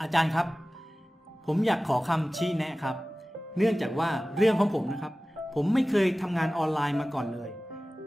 อาจารย์ครับ ผมอยากขอคำชี้แนะครับ เนื่องจากว่าเรื่องของผมนะครับ ผมไม่เคยทำงานออนไลน์มาก่อนเลย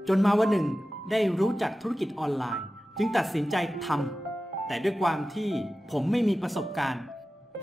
จนมาวันหนึ่งได้รู้จักธุรกิจออนไลน์ จึงตัดสินใจทำแต่ด้วยความที่ผมไม่มีประสบการณ์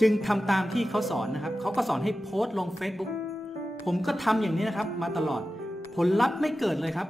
จึงทำตามที่เขาสอนนะครับ เขาก็สอนให้โพสต์ลง Facebook ผมก็ทำอย่างนี้นะครับ มาตลอดผลลัพธ์ไม่เกิดเลยครับ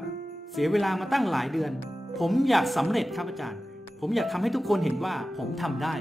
เสียเวลามาตั้งหลายเดือน ผมอยากสำเร็จครับอาจารย์ ผมอยากทำให้ทุกคนเห็นว่าผมทำได้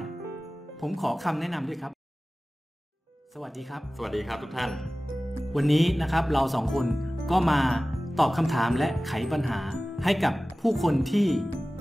ผมขอคำแนะนำด้วยครับ สวัสดีครับ สวัสดีครับทุกท่าน วันนี้นะครับเราสองคนก็มาตอบคำถามและไขปัญหาให้กับผู้คนที่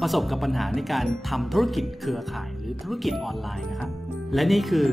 ประสบกับปัญหาในการทำธุรกิจเครือข่าย หรือธุรกิจออนไลน์นะครับ และนี่คือ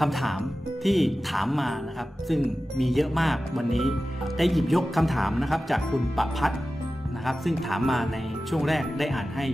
คำถามที่ถามมานะครับ ซึ่งมีเยอะมากวันนี้ได้หยิบยกคำถามนะครับ จากคุณประพัฒน์นะครับ ซึ่งถามมาในช่วงแรกได้อ่านให้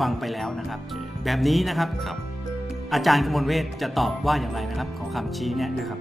ฟังไปแล้วนะครับ แบบนี้นะครับครับ อาจารย์กมลเวทจะตอบว่าอย่างไรนะครับ ขอคำชี้แนะด้วยครับ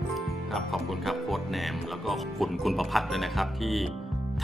ครับขอบคุณครับโค้ดแนม แล้วก็ขอบคุณคุณประพัฒน์ด้วยนะครับที่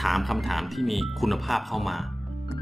ถามคำถามที่มีคุณภาพเข้ามา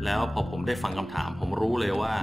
แล้วพอผมได้ฟังคำถาม ผมรู้เลยว่า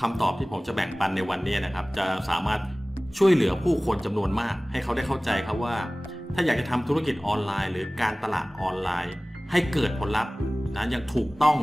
คำตอบที่ผมจะแบ่งปันในวันนี้นะครับ จะสามารถช่วยเหลือผู้คนจำนวนมาก ให้เขาได้เข้าใจครับว่า ถ้าอยากจะทำธุรกิจออนไลน์ หรือการตลาดออนไลน์ ให้เกิดผลลัพธ์นะอย่างถูกต้อง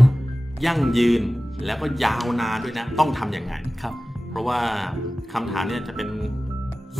ยั่งยืนแล้วก็ยาวนานด้วยนะ ต้องทำอย่างไงครับ เพราะว่าคำถามเนี่ยจะเป็น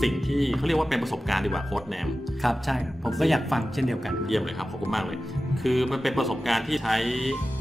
สิ่งที่เขาเรียกว่าเป็นประสบการณ์ดีกว่าโค้ดแนมครับใช่ครับผมก็อยากฟังเช่นเดียวกัน เยี่ยมเลยครับขอบคุณมากเลย คือมันเป็นประสบการณ์ที่ใช้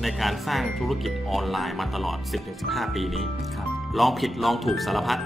ในการสร้างธุรกิจออนไลน์มาตลอด 10-15 ปีนี้ครับลองผิดลองถูกสารพัด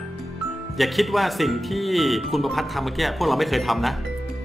อย่าคิดว่าสิ่งที่คุณประพัฒน์ทำเมื่อกี้พวกเราไม่เคยทำนะ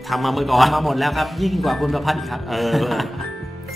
ทำมาเมื่อก่อนทำมาหมดแล้วครับ ยิ่งกว่าคุณประพัฒน์อีกครับ เออ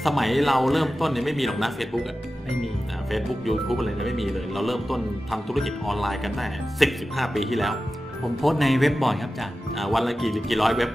สมัยเราเริ่มต้นเนี่ยไม่มีหรอกนะ Facebook อะ ไม่มี Facebook YouTube อะไรเนี่ยไม่มีเลย เราเริ่มต้นทำธุรกิจออนไลน์กันตั้งแต่10-15ปีที่แล้ว ผมโพสต์ในเว็บบ่อยครับอาจารย์อ่าวันละกี่กี่ร้อยเว็บ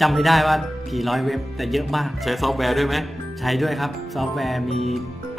จำไม่ได้ว่ากี่ร้อยเว็บแต่เยอะมาก ใช้ซอฟต์แวร์ด้วยไหมใช้ด้วยครับ ซอฟต์แวร์มี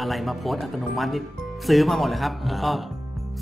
อะไรมาโพสต์อัตโนมัตินี่ซื้อมาหมดเลยครับแล้วก็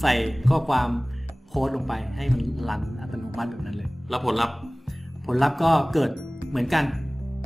ใส่ข้อความโพสต์ลงไปให้มันรันอัตโนมัติแบบนั้นเลย แล้วผลลัพธ์ ผลลัพธ์ก็เกิดเหมือนกัน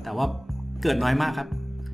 แต่ว่าเกิดน้อยมากครับ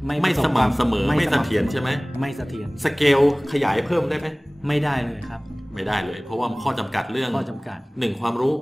ไม่ประสบความ่ำเสมอไม่สเสถียรใช่ไหมไม่เสถียรสเกลขยายเพิ่มได้ไหมไม่ได้เลยครับ ไม่ได้เลย เพราะว่าข้อจำกัดเรื่องข้อจำกัดหนึ่งความรู้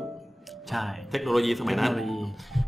ใช่เทคโนโลยีสมัยนั้นเทคโนโลยี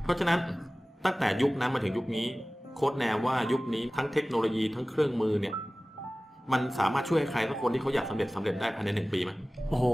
เพราะฉะนั้นตั้งแต่ยุคนั้นมาถึงยุคนี้ โค้ชแนวว่ายุคนี้ทั้งเทคโนโลยีทั้งเครื่องมือเนี่ย มันสามารถช่วยให้ใครสักคนที่เขาอยากสำเร็จสำเร็จได้ภายในหนึ่งปีไหมโอ้โห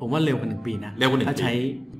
ผมว่าเร็วกว่าหนึ่งปีนะเร็วกว่าหนึ่งถ้าปีใช้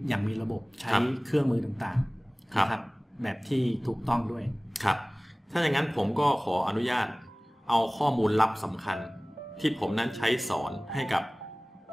อย่างมีระบบใช้ครับเครื่องมือต่างๆครับนะแบบที่ถูกต้องด้วยครับ ถ้าอย่างนั้นผมก็ขออนุญาตเอาข้อมูลลับสำคัญ ที่ผมนั้นใช้สอนให้กับ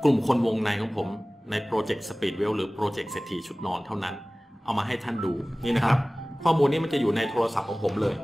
กลุ่มคนวงในของผมในโปรเจกต์ Speed Wealth หรือโปรเจกต์เศรษฐีชุดนอนเท่านั้น เอามาให้ท่านดูนี่นะครับ ข้อมูลนี้มันจะอยู่ในโทรศัพท์ของผมเลย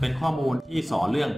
เป็นข้อมูลที่สอนเรื่อง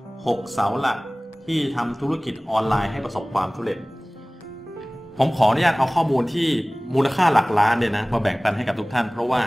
6 เสาหลักที่ทำธุรกิจออนไลน์ให้ประสบความสำเร็จ ผมขออนุญาตเอาข้อมูลที่มูลค่าหลักล้านเนี่ยนะมาแบ่งปันให้กับทุกท่าน เพราะว่า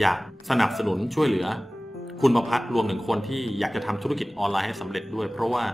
อยากสนับสนุนช่วยเหลือ คุณประพัฒน์รวมถึงคนที่อยากจะทำธุรกิจออนไลน์ให้สำเร็จด้วย เพราะว่า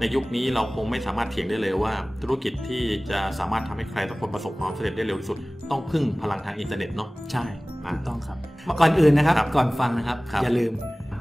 ในยุคนี้เราคงไม่สามารถเถียงได้เลยว่า ธุรกิจที่จะสามารถทำให้ใครสักคนประสบความสำเร็จได้เร็วที่สุด ต้องพึ่งพลังทางอินเทอร์เน็ตเนาะใช่อะถูกต้องครับ ก่อนอื่นนะครับครับก่อนฟังนะครับครับ อย่าลืม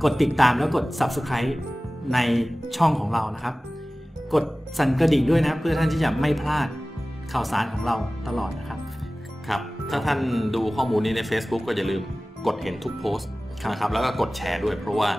กดติดตามแล้วกด subscribe ในช่องของเรานะครับ กดสั่นกระดิ่งด้วยนะครับเพื่อท่านที่จะไม่พลาดข่าวสารของเราตลอดนะครับครับ ถ้าท่านดูข้อมูลนี้ใน Facebook ก็อย่าลืมกดเห็นทุกโพสต์ นะครับแล้วก็กดแชร์ด้วย เพราะว่า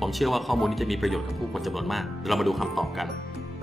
ผมเชื่อว่าข้อมูลนี้จะมีประโยชน์กับผู้คนจำนวนมาก เรามาดูคำตอบกัน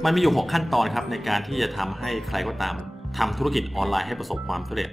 มันมีอยู่ 6 ขั้นตอนครับในการที่จะทำให้ใครก็ตามทำธุรกิจออนไลน์ให้ประสบความสำเร็จ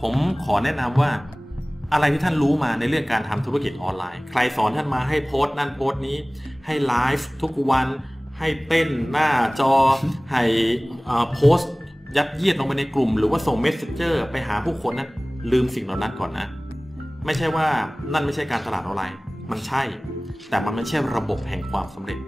ผมขอแนะนำว่าอะไรที่ท่านรู้มาในเรื่องการทำธุรกิจออนไลน์ ใครสอนท่านมาให้โพสต์นั่นโพสต์นี้ ให้ไลฟ์ทุกวันให้เต้นหน้าจอ ให้โพสต์ยัดเยียดลงไปในกลุ่ม หรือว่าส่งเมสเซจเจอร์ไปหาผู้คนนั้นลืมสิ่งเหล่านั้นก่อนนะ ไม่ใช่ว่านั่นไม่ใช่การตลาดออนไลน์ มันใช่ แต่มันไม่ใช่ระบบแห่งความสำเร็จ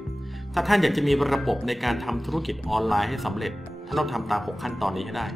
ถ้าท่านอยากจะมีระบบในการทำธุรกิจออนไลน์ให้สำเร็จ ท่านต้องทำตาม 6 ขั้นตอนนี้ให้ได้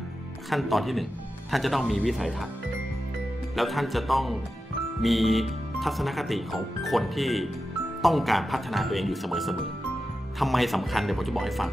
ขั้นตอนที่ 1 ท่านจะต้องมีวิสัยทัศน์ แล้วท่านจะต้องมีทัศนคติของคนที่ต้องการพัฒนาตัวเองอยู่เสมอๆทำไมสำคัญเดี๋ยวผมจะบอกให้ฟัง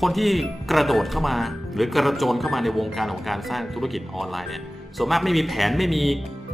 คนที่กระโดดเข้ามา หรือกระโจนเข้ามาในวงการของการสร้างธุรกิจออนไลน์เนี่ย ส่วนมากไม่มีแผนไม่มี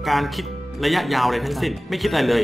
การคิดระยะยาวอะไรทั้งสิ้น ไม่คิดอะไรเลย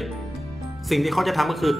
สิ่งที่เขาจะทำก็คือ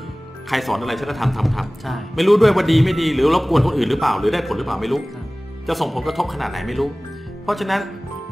ใครสอนอะไรฉันก็ทำทำทำใช่ไม่รู้ด้วยว่าดีไม่ดีหรือรบกวนคนอื่นหรือเปล่า หรือได้ผลหรือเปล่าไม่รู้ครับจะส่งผลกระทบขนาดไหนไม่รู้ เพราะฉะนั้น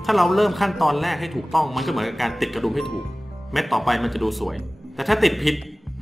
ถ้าเราเริ่มขั้นตอนแรกให้ถูกต้องมันก็เหมือนกับการติดกระดุมให้ถูก เม็ดต่อไปมันจะดูสวย แต่ถ้าติดผิด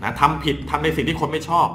นะทำผิดทำในสิ่งที่คนไม่ชอบ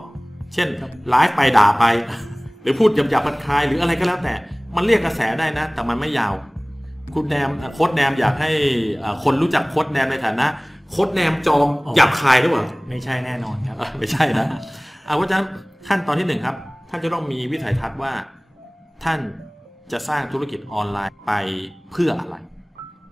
เช่นไลฟ์ไปด่าไป หรือพูดหยาบๆคลายหรืออะไรก็แล้วแต่ มันเรียกกระแสได้นะ แต่มันไม่ยาว คุณแนมโค้ดแนมอยากให้คนรู้จักโค้ดแนมในฐานะ โค้ดแนมจอมหยาบคายหรือเปล่าไม่ใช่แน่นอนครับไม่ใช่นะเอาเพราะฉะนั้นขั้นตอนที่หนึ่งครับ ท่านจะต้องมีวิสัยทัศน์ว่า ท่านจะสร้างธุรกิจออนไลน์ไปเพื่ออะไร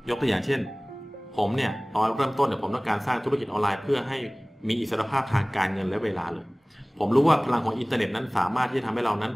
ยกตัวอย่างเช่น ผมเนี่ยตอนเริ่มต้นเนี่ยผมต้องการสร้างธุรกิจออนไลน์เพื่อให้มีอิสรภาพทางการเงินและเวลาเลย ผมรู้ว่าพลังของอินเทอร์เน็ตนั้นสามารถที่จะทำให้เรานั้น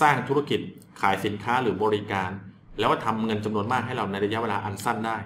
สร้างธุรกิจขายสินค้าหรือบริการ แล้วก็ทำเงินจำนวนมากให้เราในระยะเวลาอันสั้นได้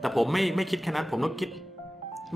แต่ผมไม่ไม่คิดแค่นั้น ผมต้องคิด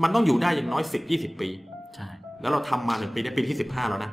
มันต้องอยู่ได้อย่างน้อย10 20ปี ใช่ แล้วเราทำมาหนึ่งปีนี้ปีที่15แล้วนะ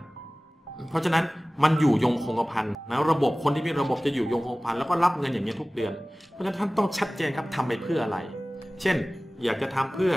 เพราะฉะนั้นมันอยู่ยงคงกระพันนะระบบคนที่มีระบบจะอยู่ยงคงกระพันแล้วก็รับเงินอย่างนี้ยทุกเดือน เพราะฉะนั้นท่านต้องชัดเจนครับทำไปเพื่ออะไร เช่น อยากจะทำเพื่อ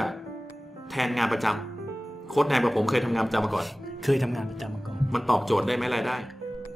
แทนงานประจำโค้ดแนนกับผมเคยทำงานประจำมาก่อน เคยทำงานประจำมาก่อน มันตอบโจทย์ได้ไหมรายได้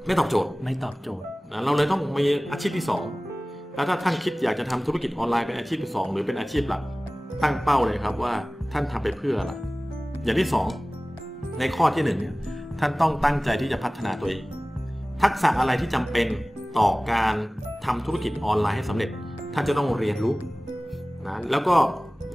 ไม่ตอบโจทย์ ไม่ตอบโจทย์นะเราเลยต้องมีอาชีพที่สอง แล้วถ้าท่านคิดอยากจะทำธุรกิจออนไลน์เป็นอาชีพที่สองหรือเป็นอาชีพหลัก ตั้งเป้าเลยครับว่าท่านทำไปเพื่ออะไรอย่างที่สองในข้อที่หนึ่งเนี่ยท่านต้องตั้งใจที่จะพัฒนาตัวเอง ทักษะอะไรที่จำเป็นต่อการทำธุรกิจออนไลน์ให้สำเร็จ ท่านจะต้องเรียนรู้นะแล้วก็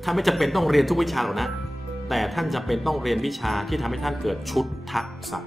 ท่านไม่จำเป็นต้องเรียนทุกวิชาหรอกนะ แต่ท่านจำเป็นต้องเรียนวิชาที่ทำให้ท่านเกิดชุดทักษะ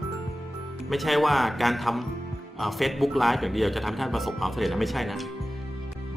ไม่ใช่ว่าการทำเฟซบุ๊กไลฟ์อย่างเดียวจะทำให้ท่านประสบความสำเร็จนะไม่ใช่นะ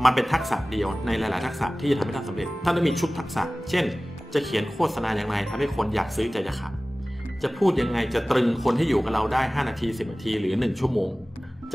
มันเป็นทักษะเดียวในหลาย ๆ ทักษะที่จะทำให้ท่านสำเร็จ ท่านต้องมีชุดทักษะ เช่น จะเขียนโฆษณาอย่างไรทำให้คนอยากซื้อใจจะขาดจะพูดยังไงจะตรึงคนที่อยู่กับเราได้ 5 นาที 10 นาทีหรือ 1 ชั่วโมง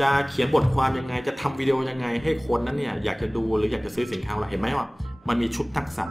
จะเขียนบทความยังไงจะทำวิดีโอยังไงให้คนนั้นเนี่ยอยากจะดูหรืออยากจะซื้อสินค้าเราเห็นไหมว่า มันมีชุดทักษะ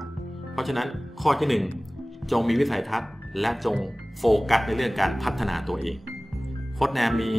เพราะฉะนั้นข้อที่ 1 จงมีวิสัยทัศน์ และจงโฟกัสในเรื่องการพัฒนาตัวเองโค้ดแนมมี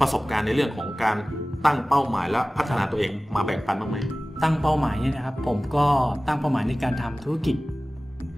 ประสบการณ์ในเรื่องของการ ตั้งเป้าหมายและพัฒนาตัวเองมาแบ่งปันบ้างไหมตั้งเป้าหมายเนี่ยนะครับ ผมก็ตั้งเป้าหมายในการทำธุรกิจ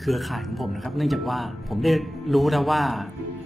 เครือข่ายของผมนะครับ เนื่องจากว่าผมได้รู้แล้วว่า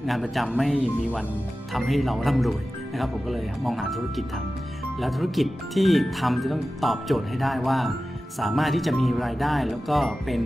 งานประจำไม่มีวันทำให้เราร่ำรวยนะครับ ผมก็เลยมองหาธุรกิจทำแล้วธุรกิจที่ทำจะต้องตอบโจทย์ให้ได้ว่า สามารถที่จะมีรายได้แล้วก็เป็น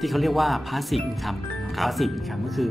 ที่เขาเรียกว่า passive income นะครับ passive income ก็คือ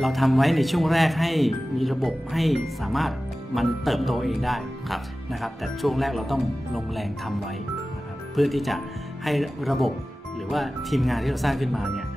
เราทำไว้ในช่วงแรกให้มีระบบให้สามารถ มันเติบโตเองได้ครับนะครับ แต่ช่วงแรกเราต้องลงแรงทำไว้นะครับเพื่อที่จะให้ระบบหรือว่าทีมงานที่เราสร้างขึ้นมาเนี่ย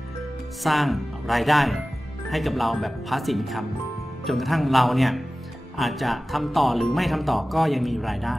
สร้างรายได้ให้กับเราแบบพาสซีฟคำจนกระทั่งเราเนี่ยอาจจะทำต่อหรือไม่ทำต่อก็ยังมีรายได้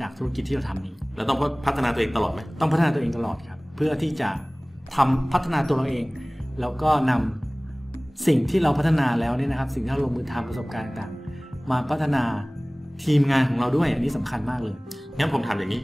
จากธุรกิจที่เราทำนี้แล้วต้องพัฒนาตัวเองตลอดไหมต้องพัฒนาตัวเองตลอดครับ เพื่อที่จะทำพัฒนาตัวเราเอง แล้วก็นำสิ่งที่เราพัฒนาแล้วเนี่ยนะครับ สิ่งที่เราลงมือทำประสบการณ์ต่างๆ มาพัฒนาทีมงานของเราด้วยอันนี้สำคัญมากเลยงั้นผมถามอย่างนี้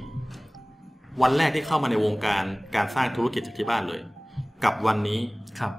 วันแรกที่เข้ามาในวงการการสร้างธุรกิจจากที่บ้านเลย กับวันนี้ครับ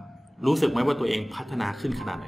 รู้สึกไหมว่าตัวเองพัฒนาขึ้นขนาดไหน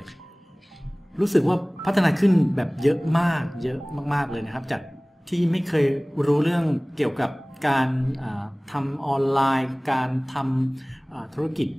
รู้สึกว่าพัฒนาขึ้นแบบเยอะมาก เยอะมาก ๆ เลยนะครับ จากที่ไม่เคยรู้เรื่องเกี่ยวกับการอ่าทำออนไลน์ การทำอ่าธุรกิจ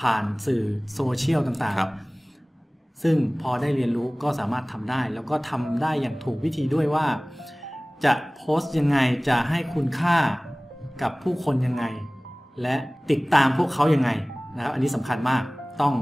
ผ่านสื่อโซเชียลต่างครับๆ ซึ่งพอได้เรียนรู้ก็สามารถทำได้ แล้วก็ทำได้อย่างถูกวิธีด้วยว่า จะโพสต์ยังไงจะให้คุณค่ากับผู้คนยังไง และติดตามพวกเขายังไงนะครับอันนี้สำคัญมากต้อง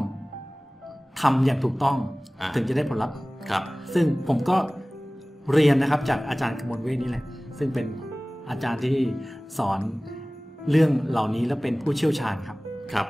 ทำอย่างถูกต้องอะถึงจะได้ผลลัพธ์ครับ ซึ่งผมก็เรียนนะครับจากอาจารย์กมลเวทนี่แหละ ซึ่งเป็นอาจารย์ที่สอนเรื่องเหล่านี้และเป็นผู้เชี่ยวชาญครับ ครับ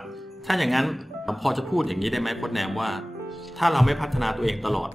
ถ้าอย่างนั้นพอจะพูดอย่างนี้ได้ไหมโค้ดแนมว่า ถ้าเราไม่พัฒนาตัวเองตลอด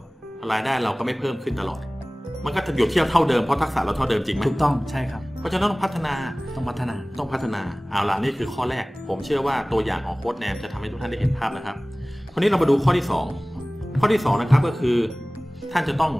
รายได้เราก็ไม่เพิ่มขึ้นตลอด มันก็จะอยู่เที่ยวเท่าเดิมเพราะทักษะเราเท่าเดิมจริงไหมถูกต้องใช่ครับ เพราะฉะนั้นต้องพัฒนาต้องพัฒนาต้องพัฒนาเอาล่ะนี่คือข้อแรก ผมเชื่อว่าตัวอย่างของโค้ดแนมจะทำให้ทุกท่านได้เห็นภาพนะครับคราวนี้เรามาดูข้อที่ 2 ข้อที่2นะครับก็คือ ท่านจะต้อง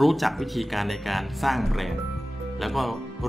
รู้จักวิธีการในการสร้างแบรนด์แล้วก็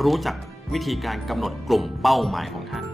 รู้จักวิธีการกำหนดกลุ่มเป้าหมายของท่าน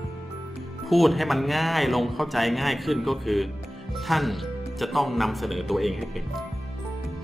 พูดให้มันง่ายลงเข้าใจง่ายขึ้นก็คือ ท่าน จะต้องนำเสนอตัวเองให้เป็น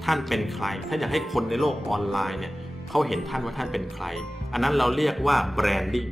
ท่านเป็นใคร ถ้าอยากให้คนในโลกออนไลน์เนี่ยเขาเห็นท่านว่าท่านเป็นใคร อันนั้นเราเรียกว่า branding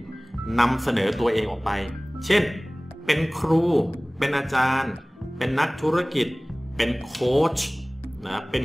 นำเสนอตัวเองออกไป เช่น เป็นครู เป็นอาจารย์ เป็นนักธุรกิจ เป็นโค้ชนะ เป็น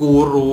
กูรู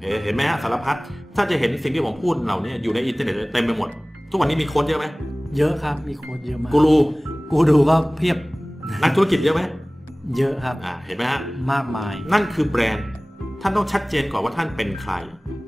เห็นเห็นไหมฮะสารพัด ถ้าจะเห็นสิ่งที่ผมพูดเหล่านี้อยู่ในอินเทอร์เน็ตเต็มไปหมด ทุกวันนี้มีโค้ชเยอะไหม เยอะครับ มีโค้ดเยอะมาก กูรู กูดูก็เพียบ นักธุรกิจเยอะไหม เยอะครับอ่าเห็นไหมฮะมากมาย นั่นคือแบรนด์ ท่านต้องชัดเจนก่อนว่าท่านเป็นใคร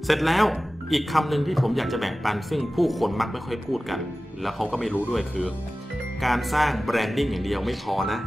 เสร็จแล้วอีกคำหนึ่งที่ผมอยากจะแบ่งปัน ซึ่งผู้คนมักไม่ค่อยพูดกัน แล้วเขาก็ไม่รู้ด้วยคือ การสร้างแบรนดิ้งอย่างเดียวไม่พอนะ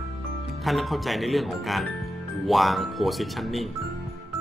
ท่านต้องเข้าใจในเรื่องของการวาง positioning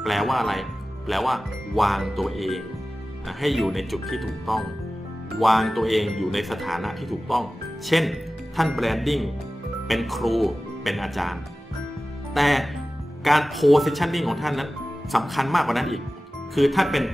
แปลว่าอะไร แปลว่า วางตัวเองนะให้อยู่ในจุดที่ถูกต้อง วางตัวเองอยู่ในสถานะที่ถูกต้อง เช่น ท่านแบรนดิ้งเป็นครูเป็นอาจารย์ แต่การ positioning ของท่านนั้นสำคัญมากกว่านั้นอีก คือถ้าเป็น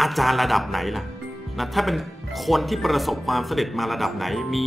อาจารย์ระดับไหนล่ะนะถ้าเป็นคนที่ประสบความสำเร็จมาระดับไหน มี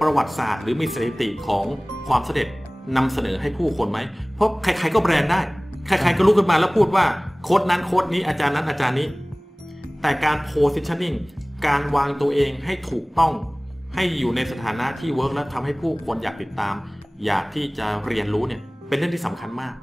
ประวัติศาสตร์หรือมีสถิติของความสำเร็จนำเสนอให้ผู้คนไหม เพราะใครๆก็แบรนด์ได้ ใครๆก็ลุกขึ้นมาแล้วพูดว่าโค้ดนั้นโค้ดนี้อาจารย์นั้นอาจารย์นี้ แต่การ positioning การวางตัวเองให้ถูกต้อง ให้อยู่ในสถานะที่เวิร์กและทำให้ผู้คนอยากติดตาม อยากที่จะเรียนรู้เนี่ย เป็นเรื่องที่สำคัญมาก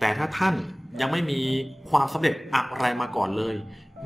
แต่ถ้าท่านยังไม่มีความสำเร็จอะไรมาก่อนเลย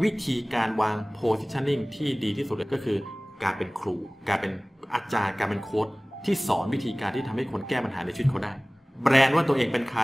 วิธีการวาง positioning ที่ดีที่สุดเลยก็คือ การเป็นครู การเป็นอาจารย์ การเป็นโค้ดที่สอนวิธีการที่ทำให้คนแก้ปัญหาในชีวิตเขาได้ แบรนด์ว่าตัวเองเป็นใคร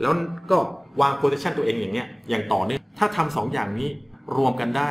แล้วก็วาง position ตัวเองอย่างเนี้ยอย่างต่อเนื่องถ้าทำสองอย่างนี้รวมกันได้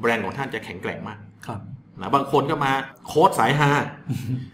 แบรนด์ของท่านจะแข็งแกร่งมากครับนะบางคนก็มาโค้ดสายฮา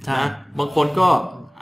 ใช่นะบางคนก็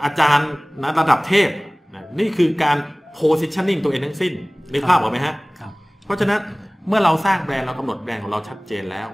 อาจารย์นะระดับเทพ นะนี่คือการ positioning ตัวเองทั้งสิ้นนึกภาพออกไหมฮะครับเพราะฉะนั้นเมื่อเราสร้างแบรนด์เรากำหนดแบรนด์ของเราชัดเจนแล้ว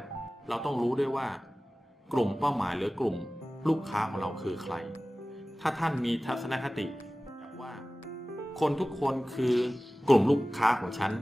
เราต้องรู้ด้วยว่ากลุ่มเป้าหมายหรือกลุ่มลูกค้าของเราคือใคร ถ้าท่านมีทัศนคติว่าคนทุกคนคือกลุ่มลูกค้าของฉัน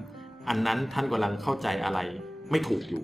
อันนั้นท่านกำลังเข้าใจอะไรไม่ถูกอยู่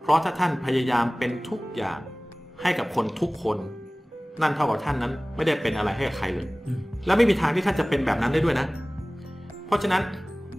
เพราะถ้าท่านพยายามเป็นทุกอย่างให้กับคนทุกคน นั่นเท่ากับท่านนั้น ไม่ได้เป็นอะไรให้กับใครเลยอืมและไม่มีทางที่ท่านจะเป็นแบบนั้นได้ด้วยนะ เพราะฉะนั้น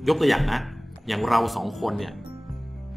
ยกตัวอย่างนะ อย่างเราสองคนเนี่ย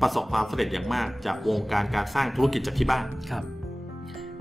ประสบความสำเร็จอย่างมากจากวงการการสร้างธุรกิจจากที่บ้านครับ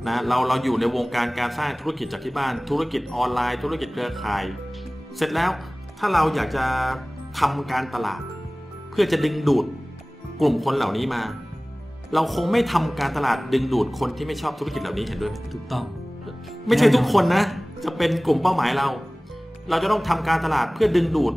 นะเราเราอยู่ในวงการการสร้างธุรกิจจากที่บ้าน ธุรกิจออนไลน์ ธุรกิจเครือข่าย เสร็จแล้วถ้าเราอยากจะทำการตลาด เพื่อจะดึงดูดกลุ่มคนเหล่านี้มา เราคงไม่ทำการตลาดดึงดูดคนที่ไม่ชอบธุรกิจเหล่านี้เห็นด้วยไหมถูกต้อง ไม่ใช่ทุกคนนะ จะเป็นกลุ่มเป้าหมายเรา เราจะต้องทำการตลาดเพื่อดึงดูด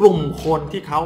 กลุ่มคนที่เขา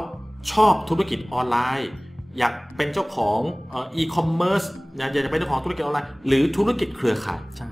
ชอบธุรกิจออนไลน์ อยากเป็นเจ้าของอีคอมเมิร์ซอยากจะเป็นเจ้าของธุรกิจออนไลน์ หรือธุรกิจเครือข่ายใช่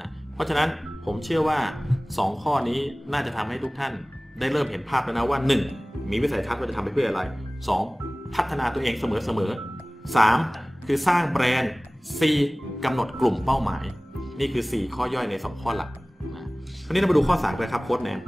นะเพราะฉะนั้นผมเชื่อว่า 2 ข้อนี้น่าจะทำให้ทุกท่านได้เริ่มเห็นภาพแล้วนะว่า 1. มีวิสัยทัศน์ว่าจะทำไปเพื่ออะไร 2. พัฒนาตัวเองเสมอๆ 3. คือสร้างแบรนด์ 4. กำหนดกลุ่มเป้าหมาย นี่คือ 4 ข้อย่อยใน 2 ข้อหลักนะวันนี้เรามาดูข้อ3กันครับโค้ดแนม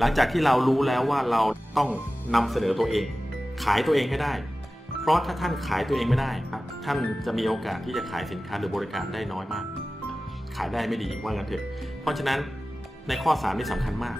หลังจากที่เรารู้แล้วว่าเราต้องนำเสนอตัวเอง ขายตัวเองให้ได้ เพราะถ้าท่านขายตัวเองไม่ได้ครับท่านจะมีโอกาสที่จะขายสินค้าหรือบริการได้น้อยมาก ขายได้ไม่ดีว่างั้นเถอะเพราะฉะนั้นในข้อ3นี่สำคัญมาก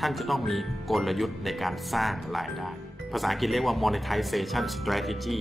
ท่านจะต้องมีกลยุทธ์ในการสร้างรายได้ ภาษาอังกฤษเรียกว่า monetization strategy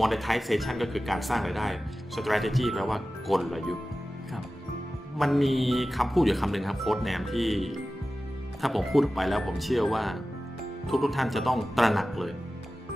monetization ก็คือการสร้างรายได้ strategy แปลว่ากลยุทธ์ มันมีคำพูดอยู่คำหนึ่งครับโค้ดแนมที่ ถ้าผมพูดออกไปแล้วผมเชื่อว่า ทุกทุกๆท่านจะต้องตระหนักเลย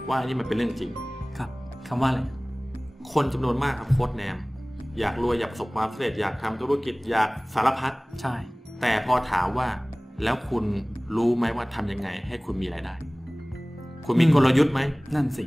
ว่านี่มันเป็นเรื่องจริง ครับคำว่าอะไรคนจำนวนมากครับโค้ดแนม อยากรวยอยากประสบความสำเร็จอยากทำธุรกิจอยากสารพัดใช่ แต่พอถามว่าแล้วคุณรู้ไหมว่าทำยังไง ให้คุณมีรายได้ คุณมีกลยุทธ์ไหมนั่นสิ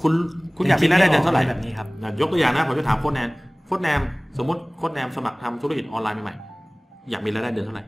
คุณคุณอยากมีรายได้เดือนเท่าไหร่แบบนี้ครับนะยกตัวอย่างนะผมจะถามโค้ดแนม โค้ชแนมสมมติโค้ชแนมสมัครทำธุรกิจออนไลน์ใหม่ๆอยากมีรายได้เดือนเท่าไหร่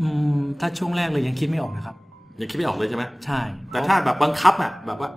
อืมถ้าช่วงแรกเลยยังคิดไม่ออกนะครับยังคิดไม่ออกเลยใช่ไหมใช่ แต่ถ้าแบบบังคับอะแบบว่า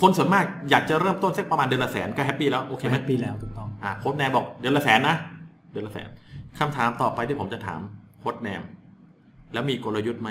คนส่วนมากอยากจะเริ่มต้นสักประมาณเดือนละแสนก็ happy แล้วโอเคไหม happy แล้วถูกต้องอ่าโค้ชแนมบอกเดือนละแสนนะเดือนละแสนคำถามต่อไปที่ผมจะถามโค้ชแนม แล้วมีกลยุทธ์ไหม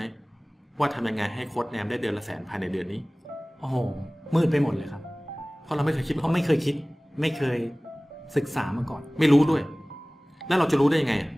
ว่าทำยังไงให้โค้ชแนมได้เดือนละแสนภายในเดือนนี้โอ้โหมืดไปหมดเลยครับ เพราะเราไม่เคยคิดเพราะไม่เคยคิด ไม่เคย ศึกษามาก่อน ไม่รู้ด้วย แล้วเราจะรู้ได้ยังไงอะ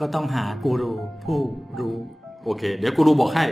ก็ต้องหากูรูผู้รู้ โอเค เดี๋ยวกูรูบอกให้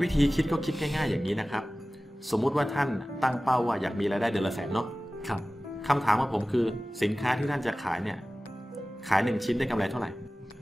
วิธีคิดก็คิดง่ายๆ อย่างนี้นะครับ สมมุติว่าท่านตั้งเป้าว่าอยากมีรายได้เดือนละแสนเนาะครับคำถามของผมคือสินค้าที่ท่านจะขายเนี่ย ขายหนึ่งชิ้นได้กำไรเท่าไหร่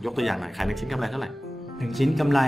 ยกตัวอย่างหน่อยขายหนึ่งชิ้นกำไรเท่าไหร่หนึ่งชิ้นกำไร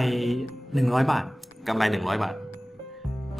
หนึ่งร้อยบาทกำไร100บาท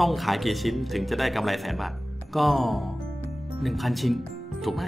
ต้องขายกี่ชิ้นถึงจะได้กำไรแสนบาท ก็หนึ่งพันชิ้น ถูกไหม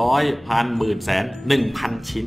ร้อยพันหมื่นแสนหนึ่งพันชิ้น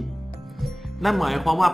นั่นหมายความว่า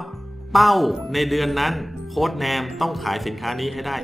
เป้าในเดือนนั้นโค้ดแนมต้องขายสินค้านี้ให้ได้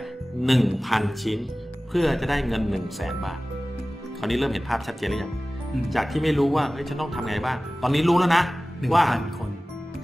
1,000 ชิ้น เพื่อจะได้เงิน 1 0 0 0 0แสนบาท คราวนี้เริ่มเห็นภาพชัดเจนหรือยังอืมจากที่ไม่รู้ว่าเฮ้ยฉันต้องทำไงบ้าง ตอนนี้รู้แล้วนะหนึ่งว่าพันคน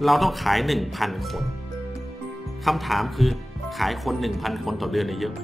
เราต้องขาย 1,000 คนคำถามคือขายคน 1,000 คนต่อเดือนเนี่ยเยอะไหม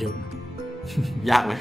เยอะ ยากไหม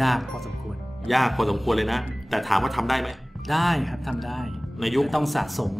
ยากพอสมควร ยากพอสมควรเลยนะ แต่ถามว่าทำได้ไหม ได้ครับทำได้ ในยุคต้องสะสม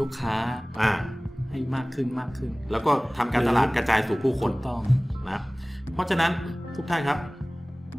ลูกค้าอ่าให้มากขึ้นมากขึ้น แล้วก็ทำการตลาดกระจายสู่ผู้คนถูกต้องนะเพราะฉะนั้นทุกท่านครับ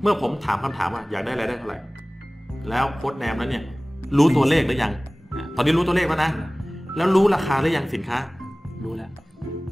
เมื่อผมถามคำถามว่าอยากได้รายได้เท่าไหร่ แล้วโค้ดแนมแล้วเนี่ย รู้ตัวเลขหรือยังอะตอนนี้รู้ตัวเลขแล้วนะ แล้วรู้ราคาหรือยังสินค้า รู้แล้ว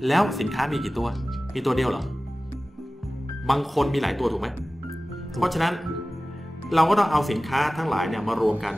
แล้วสินค้ามีกี่ตัว มีตัวเดียวเหรอ บางคนมีหลายตัวถูกไหมถูกเพราะฉะนั้น เราก็ต้องเอาสินค้าทั้งหลายเนี่ยมารวมกัน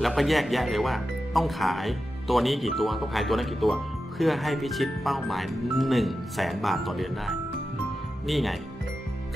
แล้วก็แยกแยะเลยว่า ต้องขายตัวนี้กี่ตัวต้องขายตัวนั้นกี่ตัว เพื่อให้พิชิตเป้าหมาย1นึ่งแสนบาทต่อเดือนได้ นี่ไง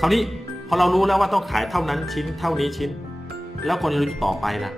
คราวนี้พอเรารู้แล้วว่าต้องขายเท่านั้นชิ้นเท่านี้ชิ้น แล้วกลยุทธ์ต่อไปล่ะ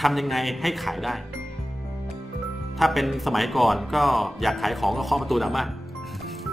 ทำยังไงให้ขายได้ ถ้าเป็นสมัยก่อนก็อยากขายของก็เคาะประตูตามบ้าน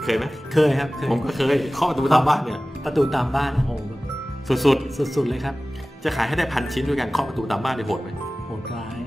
เคยไหมเคยครับเคยผมก็เคยเคาะประตูตามบ้านเนี่ยประตูตามบ้านโอ้โหแบบสุดสุดๆเลยครับๆ จะขายให้ได้พันชิ้นด้วยกันเคาะประตูตามบ้านได้โหดไหมโหดร้าย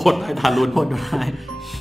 โหดได้ทารุณโหดร้าย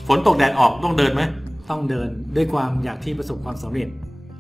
ฝนตกแดดออกต้องเดินไหมต้องเดินด้วยความอยากที่ประสบความสำเร็จ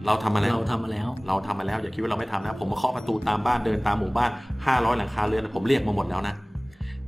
เราทำมาแล้วเราทำมาแล้ว เราทำมาแล้วอย่าคิดว่าเราไม่ทำนะ ผมมาเคาะประตูตามบ้านเดินตามหมู่บ้าน 500 หลังคาเรือนผมเรียกมาหมดแล้วนะ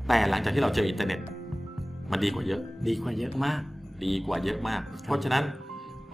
แต่หลังจากที่เราเจออินเทอร์เน็ต มันดีกว่าเยอะ ดีกว่าเยอะมาก ดีกว่าเยอะมาก เพราะฉะนั้น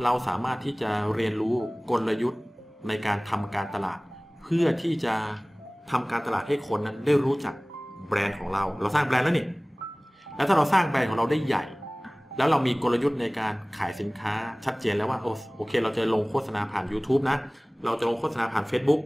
เราสามารถที่จะเรียนรู้กลยุทธ์ในการทำการตลาด เพื่อที่จะ ทำการตลาดให้คนนั้นได้รู้จักแบรนด์ของเรา เราสร้างแบรนด์แล้วนี่ แล้วถ้าเราสร้างแบรนด์ของเราได้ใหญ่ แล้วเรามีกลยุทธ์ในการขายสินค้าชัดเจนแล้วว่าโอโอเค เราจะลงโฆษณาผ่าน YouTube นะ เราจะลงโฆษณาผ่าน Facebook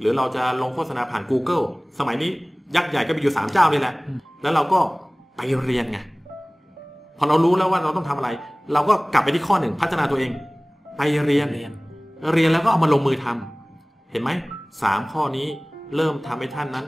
หรือเราจะลงโฆษณาผ่าน Google สมัยนี้ยักษ์ใหญ่ก็มีอยู่ 3 เจ้านี่แหละอืมแล้วเราก็ไปเรียนไง พอเรารู้แล้วว่าเราต้องทำอะไร เราก็กลับไปที่ข้อหนึ่งพัฒนาตัวเอง ไปเรียน เรียน เรียนแล้วก็เอามาลงมือทำเห็นไหมสามข้อนี้ เริ่มทำให้ท่านนั้น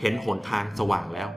เห็นหนทางสว่างแล้ว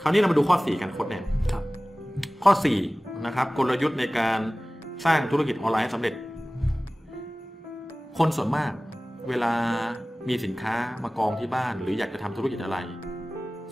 คราวนี้เรามาดูข้อ 4 กันโค้ดแนนครับ ข้อ4นะครับกลยุทธ์ในการสร้างธุรกิจออนไลน์ให้สำเร็จ คนส่วนมากเวลามีสินค้ามากองที่บ้าน หรืออยากจะทำธุรกิจอะไร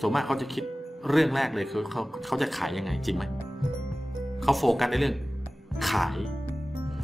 ส่วนมากเขาจะคิดเรื่องแรกเลยคือเขาเขาจะขายยังไงจริงไหมเขาโฟกัสในเรื่อง ขาย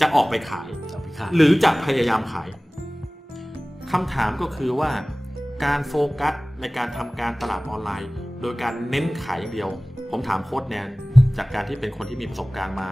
จะออกไปขายจะเอาไปขายหรือจะพยายามขายคำถามก็คือว่า การโฟกัสในการทำการตลาดออนไลน์ โดยการเน้นขายอย่างเดียว ผมถามโค้ดแนนจากการที่เป็นคนที่มีประสบการณ์มา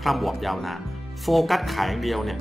คร่ำบวบยาวนานโฟกัสขายอย่างเดียวเนี่ย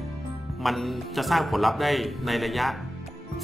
มันจะสร้างผลลัพธ์ได้ในระยะ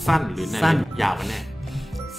สั้นหรือในระยะยาวกันแน่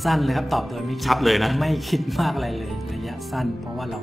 สั้นเลยครับตอบโดยไม่คิดชัดเลยนะไม่คิดมากอะไรเลยระยะสั้น เพราะว่าเรา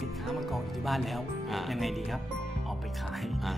สินค้ามากองอยู่ที่บ้านแล้วอ่ายังไงดีครับเอาไปขายอ่า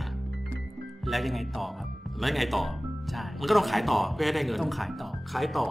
แล้วยังไงต่อครับแล้วไงต่อ ใช่มันก็ต้องขายต่อเพื่อให้ได้เงินต้องขายต่อขายต่อ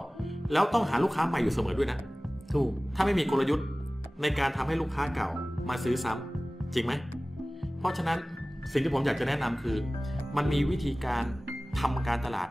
แล้วต้องหาลูกค้าใหม่อยู่เสมอด้วยนะถูกถ้าไม่มีกลยุทธ์ในการทำให้ลูกค้าเก่ามาซื้อซ้ำจริงไหมเพราะฉะนั้นสิ่งที่ผมอยากจะแนะนำคือ มันมีวิธีการทำการตลาด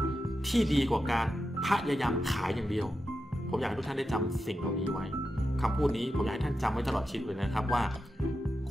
ที่ดีกว่าการพยายามขายอย่างเดียว ผมอยากให้ทุกท่านได้จำสิ่งเหล่านี้ไว้คำพูดนี้ผมอยากให้ท่านจำไว้ตลอดชีวิตเลยนะครับว่า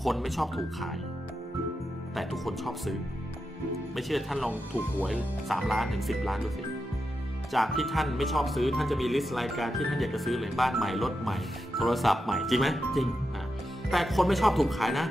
คนไม่ชอบถูกขาย แต่ทุกคนชอบซื้อ ไม่เชื่อท่านลองถูกหวย 3 ล้านถึง 10 ล้านดูสิจากที่ท่านไม่ชอบซื้อท่านจะมีลิสต์รายการที่ท่านอยากจะซื้อเลยบ้านใหม่รถใหม่ โทรศัพท์ใหม่จริงไหมจริงอะแต่คนไม่ชอบถูกขายนะ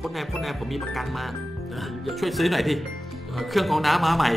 คนแนมคนแนมผมมีประกันมาอย่าช่วยซื้อหน่อยดิเอ่อเครื่องกรองน้ำมาใหม่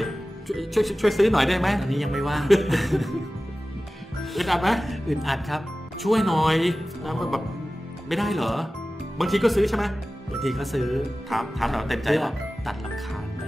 ช่วยช่วยช่วยซื้อหน่อยได้ไหมตอนนี้ยังไม่ว่างอึดอัดไหมอึดอัดครับ ช่วยหน่อยนะแบบไม่ได้เหรอบางทีก็ซื้อใช่ไหมบางทีก็ซื้อถามถามหน่อยเต็มใจเพื่อป่ะตัดลำคาญไป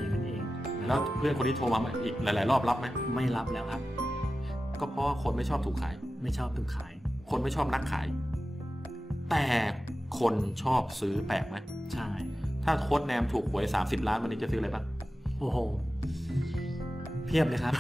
แล้วเพื่อนคนที่โทรมาอีกหลาย ๆ รอบรับไหมไม่รับแล้วครับ ก็เพราะว่าคนไม่ชอบถูกขาย ไม่ชอบถูกขาย คนไม่ชอบนักขาย แต่คนชอบซื้อแปลกไหมใช่ ถ้าโค้ดแนมถูกหวย 30 ล้านวันนี้จะซื้ออะไรบ้างโอ้โห เพียบเลยครับ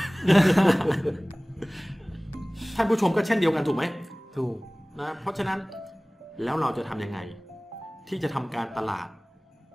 ท่านผู้ชมก็เช่นเดียวกันถูกไหมถูกนะเพราะฉะนั้นแล้วเราจะทำยังไง ที่จะทำการตลาด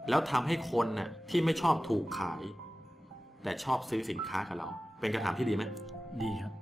แล้วทำให้คนน่ะที่ไม่ชอบถูกขาย แต่ชอบซื้อสินค้ากับเรา เป็นกระถามที่ดีไหมดีครับ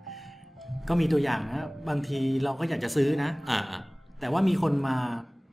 ก็มีตัวอย่างนะบางทีเราก็อยากจะซื้อนะอ่าอ่าแต่ว่ามีคนมา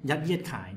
ยัดเยียดขาย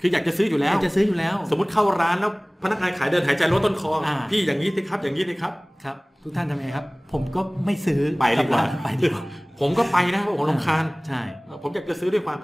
คืออยากจะซื้ออยู่แล้อวยากจะซื้ออยู่แล้ว สมมติเข้าร้านแล้วพนักงานขายเดินหายใจรดต้นคออ่าพี่อย่างนี้สิครับ อย่างนี้สิครับครับ ทุกท่านทำไงครับ ผมก็ไม่ซื้อไปดีกว่าลับร้นไปดีกว่า ผมก็ไปนะเพราะผมรำคาญใช่ ผมอยากจะซื้อด้วยความ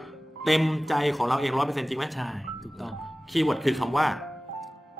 เต็มใจของเราเองร้อยเปอร์เซ็นต์จริงไหมใช่ถูกต้อง keyword คือคำว่า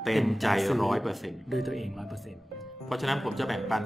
เต็มใจเต็มใจซื้อร้อยเปอร์เซ็นต์ด้วยตัวเองร้อยเปอร์เซ็นต์เพราะฉะนั้นผมจะแบ่งปัน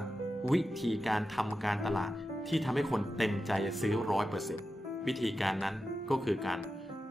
วิธีการทำการตลาดที่ทำให้คนเต็มใจซื้อร้อยเปอร์เซ็นต์วิธีการนั้นก็คือการ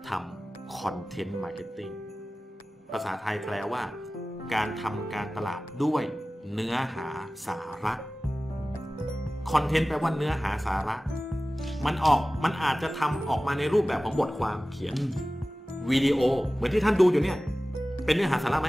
ทำ content marketing ภาษาไทยแปลว่า การทำการตลาดด้วยเนื้อหาสาระ content แปลว่าเนื้อหาสาระ มันออกมันอาจจะทำออกมาในรูปแบบของบทความเขียนวิดีโอ เหมือนที่ท่านดูอยู่เนี่ย เป็นเนื้อหาสาระไหม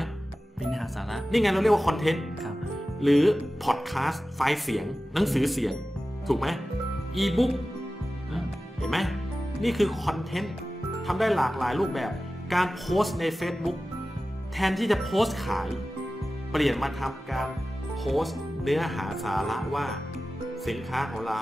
เป็นเนื้อหาสาระนี่ไงเราเรียกว่า content ครับหรือพอดแคสต์ไฟล์เสียง หนังสือเสียง ถูกไหมอีบุ๊กเห็นไหมนี่คือคอนเทนต์ทำได้หลากหลายรูปแบบ การโพสต์ใน Facebook แทนที่จะโพสต์ขาย เปลี่ยนมาทำการโพสต์เนื้อหาสาระว่า สินค้าของเรา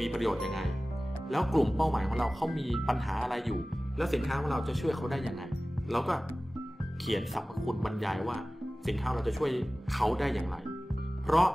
มีประโยชน์ยังไง แล้วกลุ่มเป้าหมายของเราเขามีปัญหาอะไรอยู่ แล้วสินค้าของเราจะช่วยเขาได้ยังไงเราก็ เขียนสรรพคุณบรรยายว่า สินค้าเราจะช่วยเขาได้อย่างไร เพราะ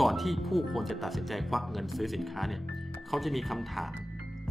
ก่อนที่ผู้คนจะตัดสินใจควักเงินซื้อสินค้าเนี่ยเขาจะมีคำถาม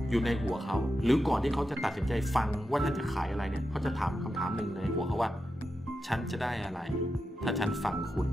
อยู่ในหัวเขา หรือก่อนที่เขาจะตัดสินใจฟังว่าท่านจะขายอะไรเนี่ยเขาจะถามคำถามหนึ่งในหัวเขาว่า ฉันจะได้อะไร ถ้าฉันฟังคุณ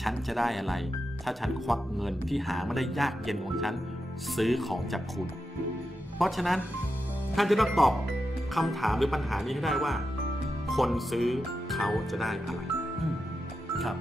ฉันจะได้อะไร ถ้าฉันควักเงินที่หาไมาได้ยากเย็นของฉันซื้อของจากคุณ เพราะฉะนั้นท่านจะต้องตอบคำถามหรือปัญหานี้ให้ได้ว่า คนซื้อเขาจะได้อะไรอืมครับ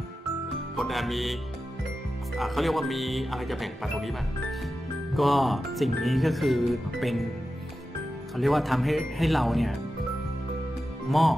คนแอนมีอ่าเขาเรียกว่ามีอะไรจะแบ่งปันตรงนี้บ้างก็สิ่งนี้ก็คือเป็นเขาเรียกว่าทำให้ให้เราเนี่ยมอบ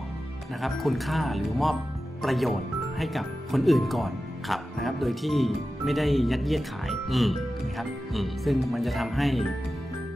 นะครับ คุณค่าหรือมอบประโยชน์ให้กับคนอื่นก่อนครับนะครับ โดยที่ไม่ได้ยัดเยียดขายอืมนะครับอืมซึ่งมันจะทำให้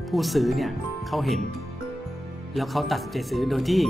ผู้ซื้อเนี่ยเขาเห็น แล้วเขาตัดสินใจซื้อโดยที่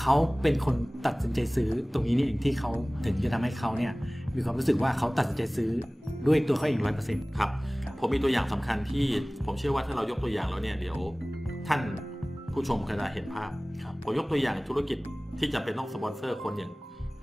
เขาเป็นคนตัดสินใจซื้อตรงนี้นี่เองที่เขาถึงจะทำให้เขาเนี่ยมีความรู้สึกว่าเขาตัดสินใจซื้อด้วยตัวเขาเองร้อยเปอร์เซ็นต์ครับครับผมมีตัวอย่างสำคัญที่ผมเชื่อว่าถ้าเรายกตัวอย่างแล้วเนี่ยเดี๋ยวท่านผู้ชมก็จะเห็นภาพครับผมยกตัวอย่างธุรกิจที่จำเป็นต้องสปอนเซอร์คนอย่าง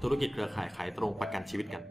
ธุรกิจเครือข่ายขายตรงประกันชีวิตกัน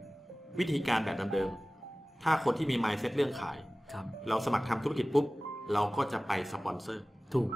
วิธีการแบบเดิมๆถ้าคนที่มี mindset เรื่องขายครับเราสมัครทำธุรกิจปุ๊บ เราก็จะไปสปอนเซอร์ ถูก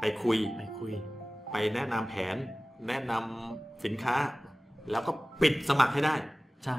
ไปคุยไปคุย ไปแนะนำแผน แนะนำสินค้า แล้วก็ปิดสมัครให้ได้ ใช่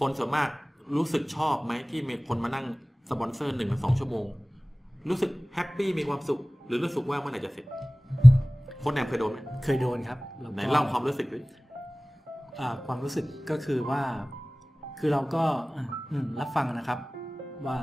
คนส่วนมากรู้สึกชอบไหมที่มีคนมานั่งสปอนเซอร์หนึ่งถึงสองชั่วโมง รู้สึก happy มีความสุข หรือรู้สึกว่าเมื่อไหร่จะเสร็จโค้ชแนมเคยโดนไหมเคยโดนครับแล้วก็ไหนเล่าความรู้สึกดิอ่าความรู้สึกก็คือว่า คือเราก็อะอืมรับฟังนะครับ ว่า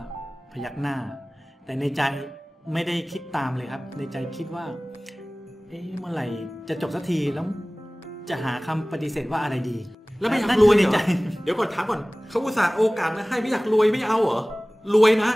พยักหน้า แต่ในใจไม่ได้คิดตามเลยครับ ในใจคิดว่า เอ๊ะเมื่อไหร่จะจบสักทีแล้วจะหาคำปฏิเสธว่าอะไรดี แล้วไม่อยากนั่นรวยคือในเหรอใจ เดี๋ยวก่อนถามก่อนเขาอุตส่าห์โอกาสมาให้ไม่อยากรวยไม่เอาเหรอรวยนะ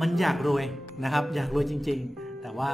มันอยากรวยนะครับ อยากรวยจริง ๆ แต่ว่า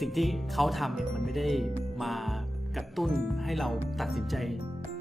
สิ่งที่เขาทำเนี่ยมันไม่ได้มากระตุ้นให้เราตัดสินใจ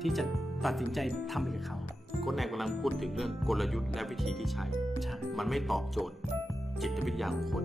ที่จะตัดสินใจทำไปกับเขาคนแอนกำลังพูดถึงเรื่องกลยุทธ์และวิธีที่ใช้ใช่มันไม่ตอบโจทย์จิตวิทยาของคน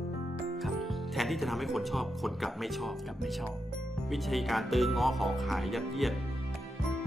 ครับ แทนที่จะทำให้คนชอบคนกลับไม่ชอบกับไม่ชอบ วิธีการตื้อง้อขอขายยัดเยียด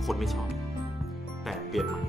คนไม่ชอบ แต่เปลี่ยนใหม่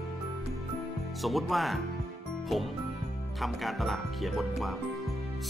สมมุติว่าผมทำการตลาดเขียนบทความ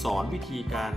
สอนวิธีการ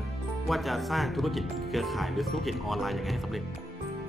ว่าจะสร้างธุรกิจเครือข่ายหรือธุรกิจออนไลน์ยังไงให้สำเร็จ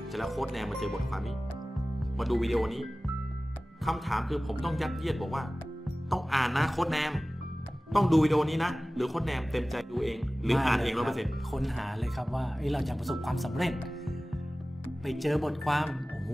เสร็จแล้วโค้ดแนมมาเจอบทความนี้ มาดูวิดีโอนี้คำถามคือผมต้องยัดเยียดบอกว่า ต้องอ่านนะโค้ดแนม ต้องดูวิดีโอนี้นะ หรือโค้ดแนมเต็มใจดูเอง หรืออ่านเองร้อยเปอร์เซ็นต์ค้นหาเลยครับว่าเอ้ยเราจะประสบความสำเร็จ ไปเจอบทความ โอ้โห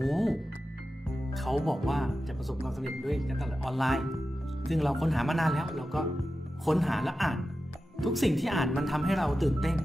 เขาบอกว่าจะประสบความสำเร็จด้วยการตลาดออนไลน์ ซึ่งเราค้นหามานานแล้ว เราก็ค้นหาและอ่าน ทุกสิ่งที่อ่านมันทำให้เราตื่นเต้น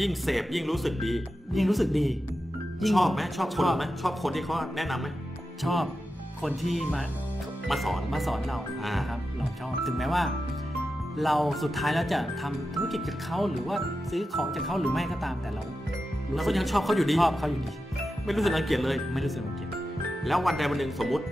ยิ่งเสพยิ่งรู้สึกดี ยิ่งรู้สึกดียิ่งชอบไหมชอบคนชอบไหมชอบคนที่เขาแนะนำไหมชอบคนที่มามาสอนมาสอนเราอ่านะครับเราชอบถึงแม้ว่า เราสุดท้ายแล้วจะทำธุรกิจกับเขาหรือว่าซื้อของจากเขาหรือไม่ก็ตามแต่เราเราก็ยังชอบเขาอยู่ดีชอบเขาอยู่ดี ไม่รู้สึกรังเกียจเลย ไม่รู้สึกรังเกียจแล้ววันใดวันหนึ่งสมมุติ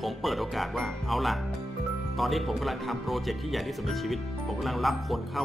ผมเปิดโอกาสว่าเอาล่ะ ตอนนี้ผมกำลังทำโปรเจกต์ที่ใหญ่ที่สุดในชีวิต ผมกำลังรับคนเข้า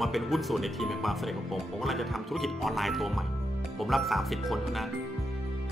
มาเป็นหุ้นส่วนในทีมแห่งความสำเร็จของผมผมกำลังจะทำธุรกิจออนไลน์ตัวใหม่ ผมรับ 30 คนเท่านั้น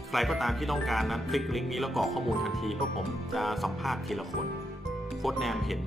ใครก็ตามที่ต้องการนั้นคลิกลิงก์นี้แล้วกรอกข้อมูลทันทีเพราะผมจะสัมภาษณ์ทีละคนโค้ชแนมเห็น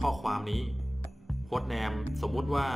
ข้อความนี้โค้ชแนมสมมุติว่า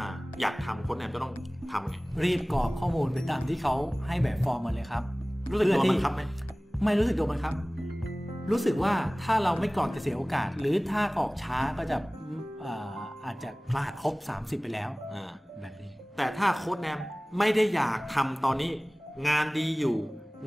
อยากทำโค้ชแนมจะต้องทำไงรีบกรอกข้อมูลไปตามที่เขาให้แบบฟอร์มมาเลยครับ รู้สึกเพื่ตัอวที่มันครับไหมไม่รู้สึกโดนบังคับ รู้สึกว่าถ้าเราไม่กรอกจะเสียโอกาส หรือถ้ากรอกช้าก็จะอ่าอาจจะพลาดครบ 30 ไปแล้วอ่าแบบนี้ แต่ถ้าโค้ดแนมไม่ได้อยากทำตอนนี้ งานดีอยู่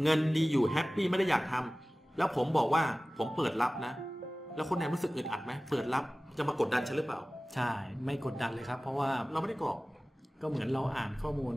เงินดีอยู่แฮปปี้ไม่ได้อยากทำแล้วผมบอกว่าผมเปิดรับนะ แล้วโค้ดแนมรู้สึกอึดอัดไหมเปิดรับ จะมากดดันฉันหรือเปล่า ใช่ ไม่กดดันเลยครับ เพราะว่าเราไม่ได้กรอก ก็เหมือนเราอ่านข้อมูล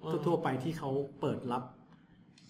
เออทั่วๆไปที่เขาเปิดรับ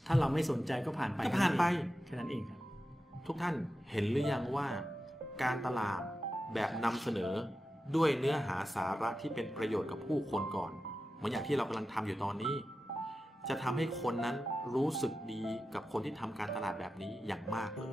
ถ้าเราไม่สนใจก็ผ่านไปก็ผ่านไปแค่นั้นเองครับ ทุกท่านเห็นหรือยังว่า การตลาดแบบนำเสนอด้วยเนื้อหาสาระที่เป็นประโยชน์กับผู้คนก่อน เหมือนอย่างที่เรากำลังทำอยู่ตอนนี้ จะทำให้คนนั้นรู้สึกดีกับคนที่ทำการตลาดแบบนี้อย่างมากเลย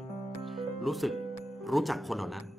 รู้สึกรู้จักคนเหล่านั้นใช่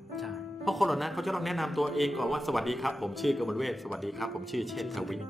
เพราะคนเหล่านั้นเขาจะต้องแนะนำตัวเองก่อนว่าสวัสดีครับผมชื่อกมลเวศสวัสดีครับ ผมชื่อเชษฐวิทย์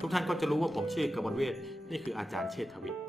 ทุกท่านก็จะรู้ว่าผมชื่อกมลเวศนี่คืออาจารย์เชษฐวิทย์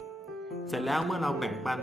เสร็จแล้วเมื่อเราแบ่งปัน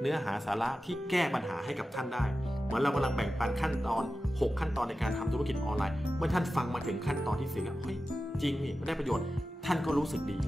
เนื้อหาสาระที่แก้ปัญหาให้กับท่านได้ เหมือนเรากำลังแบ่งปันขั้นตอน 6 ขั้นตอนในการทำธุรกิจออนไลน์ เมื่อท่านฟังมาถึงขั้นตอนที่สี่แล้วเฮ้ยจริงนี่ไม่ได้ประโยชน์ ท่านก็รู้สึกดี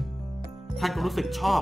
ท่านก็รู้สึกชอบ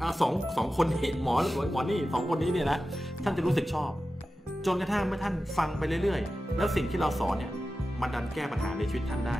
อสองสองคนนี้หมอหมอนี่สองคนนี้เนี่ยนะท่านจะรู้สึกชอบ จนกระทั่งเมื่อท่านฟังไปเรื่อยๆ แล้วสิ่งที่เราสอนเนี่ยมันดันแก้ปัญหาในชีวิตท่านได้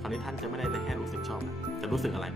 คราวนี้ท่านจะไม่ได้แค่รู้สึกชอบนะจะรู้สึกอะไร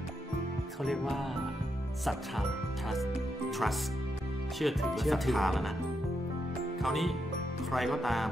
เขาเรียกว่าศรัทธา trust trust เชื่อถือและเชื่ศอรัทถือธาแล้วนะ คราวนี้ใครก็ตาม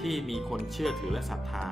ที่มีคนเชื่อถือและศรัทธา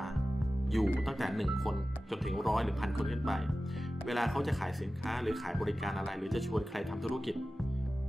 อยู่ตั้งแต่หนึ่งคนจนถึงร้อยหรือพันคนขึ้นไป เวลาเขาจะขายสินค้าหรือขายบริการอะไร หรือจะชวนใครทำธุรกิจ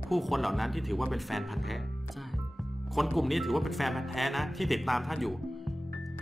ผู้คนเหล่านั้นที่ถือว่าเป็นแฟนพันธ์แท้ใช่ คนกลุ่มนี้ถือว่าเป็นแฟนพันธ์แท้นะที่ติดตามท่านอยู่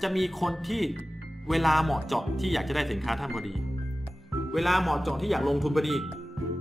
จะมีคนที่เวลาเหมาะเจาะที่อยากจะได้สินค้าท่านพอดี เวลาเหมาะเจาะที่อยากลงทุนพอดี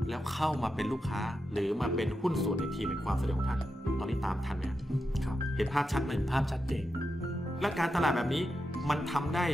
แล้วเข้ามาเป็นลูกค้าหรือมาเป็นหุ้นส่วนในทีมแห่งความสำเร็จของท่าน ตอนนี้ตามทันไหมครับครับเห็นภาพชัดไหมเห็นภาพชัดเจน และการตลาดแบบนี้มันทำได้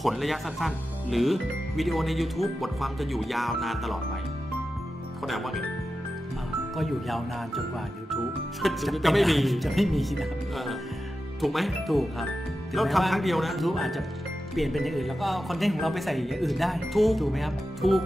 ผลระยะสั้นๆ หรือวิดีโอใน YouTube บทความจะอยู่ยาวนานตลอดไปเขาแนะว่าไงอ่า ก็อยู่ยาวนานจนกว่า YouTube จะไม่มีจะไม่มีนะครับเออถูกไหมถูกครับแล้วทำครั้งเดียวนะรูปอาจจะเปลี่ยนเป็นอย่างอื่น แล้วก็คอนเทนต์ของเราไปใส่อย่างอื่นได้ ถูกถูกไหมครับถูก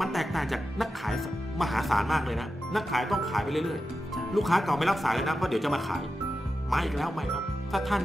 มันแตกต่างจากนักขายมหาศาลมากเลยนะ นักขายต้องขายไปเรื่อยใช่ๆลูกค้าเก่าไม่รับสายแล้วนะเพราะเดี๋ยวจะมาขายมาอีกแล้วมาอีกแล้วถ้าท่าน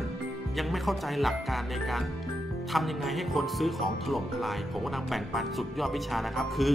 ยังไม่เข้าใจหลักการในการทำยังไงให้คนซื้อของถล่มทลาย ผมกำลังแบ่งปันสุดยอดวิชานะครับ คือ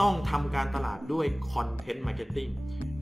ต้องทำการตลาดด้วย content marketing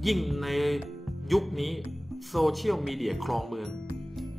ยิ่งในยุคนี้โซเชียลมีเดียครองเมือง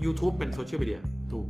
YouTube เป็นโซเชียลมีเดียถูก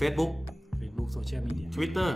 Facebook Facebook โซเชียลมีเดีย Twitter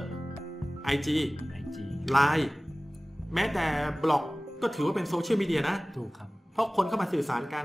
IG IGไลน์แม้แต่บล็อกก็ถือว่าเป็นโซเชียลมีเดียนะ ถูกครับ เพราะคนเข้ามาสื่อสารกัน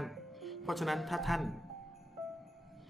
เพราะฉะนั้นถ้าท่าน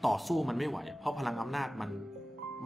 ต่อสู้มันไม่ไหว เพราะพลังอำนาจมัน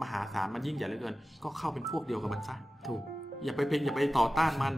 มหาศาลมันยิ่งใหญ่เหลือเกิน ก็เข้าเป็นพวกเดียวกับมันซะ ถูก อย่าไปเป็นอย่าไปต่อต้านมัน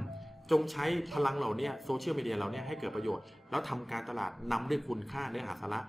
จงใช้พลังเหล่านี้โซเชียลมีเดียเหล่านี้ให้เกิดประโยชน์ แล้วทำการตลาดนำด้วยคุณค่าเนื้อหาสาระ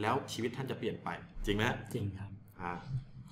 แล้วชีวิตท่านจะเปลี่ยนไป จริงไหมฮะจริงครับอ่า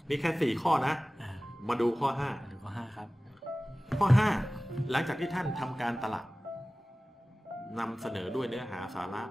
นี่แค่สี่ข้อนะอ่ามาดูข้อห้ามาดูข้อห้าครับ ข้อ5หลังจากที่ท่านทำการตลาดนำเสนอด้วยเนื้อหาสาระ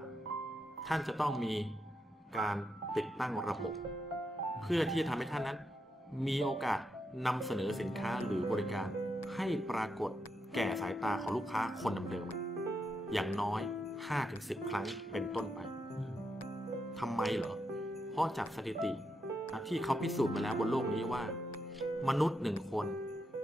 ท่านจะต้องมีการติดตั้งระบบ เพื่อที่จะทำให้ท่านนั้น มีโอกาสนำเสนอสินค้าหรือบริการให้ปรากฏแก่สายตาของลูกค้าคนเดิมๆอย่างน้อย5-10ครั้งเป็นต้นไปทำไมเหรอ เพราะจากสถิติที่เขาพิสูจน์มาแล้วบนโลกนี้ว่า มนุษย์หนึ่งคน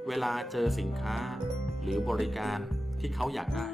เวลาเจอสินค้า หรือบริการที่เขาอยากได้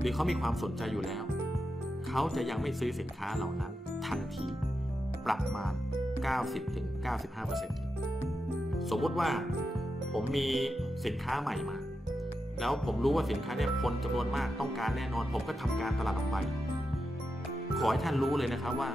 หรือเขามีความสนใจอยู่แล้ว เขาจะยังไม่ซื้อสินค้าเหล่านั้น ทันทีประมาณ 90-95%สมมุติว่าผมมีสินค้าใหม่มา แล้วผมรู้ว่าสินค้าเนี่ยคนจำนวนมากต้องการแน่นอน ผมก็ทำการตลาดออกไป ขอให้ท่านรู้เลยนะครับว่า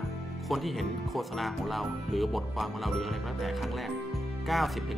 คนที่เห็นโฆษณาของเรา หรือบทความของเราหรืออะไรก็แล้วแต่ครั้งแรก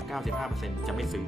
90-95%จะไม่ซื้อ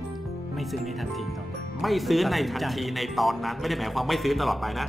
ไม่ซื้อในทันทีตอนนั้นไม่ซื้อในทันทีในตอนนั้น ไม่ได้หมายความไม่ซื้อตลอดไปนะ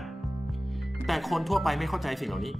แต่คนทั่วไปไม่เข้าใจสิ่งเหล่านี้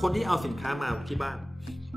คนที่เอาสินค้ามาที่บ้าน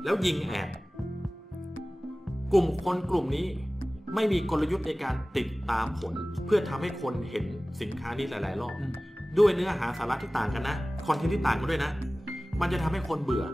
แล้วยิงแอดกลุ่มคนกลุ่มนี้ ไม่มีกลยุทธ์ในการติดตามผล เพื่อทำให้คนเห็นสินค้านี้หลาย ๆ รอบอืมด้วยเนื้อหาสาระที่ต่างกันนะคอนเทนต์ที่ต่างกันด้วยนะ มันจะทำให้คนเบื่อ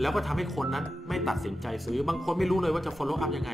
แล้วก็ทำให้คนนั้นไม่ตัดสินใจซื้อบางคนไม่รู้เลยว่าจะ follow up ยังไง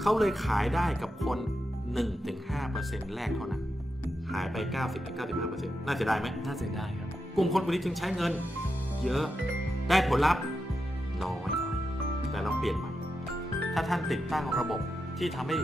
เขาเลยขายได้กับคน 1-5%แรกเท่านั้นหายไป 90-95%น่าเสียดายไหมน่าเสียดายครับ กลุ่มคนกลุ่มนี้จึงใช้เงิน เยอะได้ผลลัพธ์น้อย แต่เราเปลี่ยนใหม่ถ้าท่านติดตั้งระบบ ที่ทำให้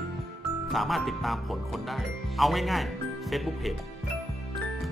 สามารถติดตามผลคนได้ เอาง่ายๆ Facebook Page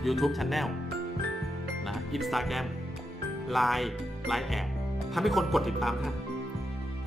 YouTube Channel นะ Instagram Line Line แอดทำให้คนกดติดตามท่าน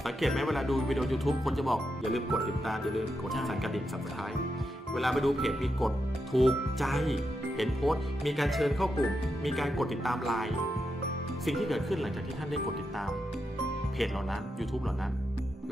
สังเกตไหมเวลาดูวิดีโอ YouTube คนจะบอก อย่าลืมกดติดตาม อย่าลืมกดใช่สั่นกระดิ่ง subscribe เวลาไปดูเพจมีกดถูกใจ เห็นโพสต์ มีการเชิญเข้ากลุ่ม มีการกดติดตามไลน์สิ่งที่เกิดขึ้นหลังจากที่ท่านได้กดติดตาม เพจเหล่านั้น YouTube เหล่านั้น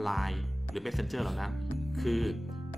Line หรือ Messenger เหล่านั้น คือ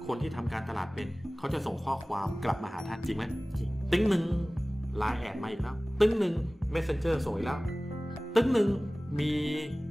คนที่ทำการตลาดเป็น เขาจะส่งข้อความกลับมาหาท่านจริงไหมจริงตึ้งหนึ่งไลน์แอดมาอีกแล้ว ตึ้งหนึ่ง Messenger ส่งอีกแล้ว ตึ้งหนึ่งมี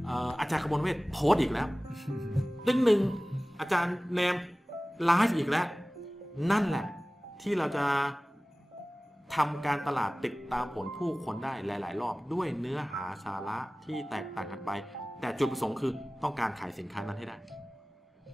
เอ่ออาจารย์ขบวนเวทโพสต์อีกแล้ว ตึ้งหนึ่งอาจารย์แนมไลฟ์อีกแล้ว นั่นแหละ ที่เราจะทำการตลาดติดตามผลผู้คนได้หลาย ๆ รอบด้วยเนื้อหาสาระที่แตกต่างกันไป แต่จุดประสงค์คือต้องการขายสินค้านั้นให้ได้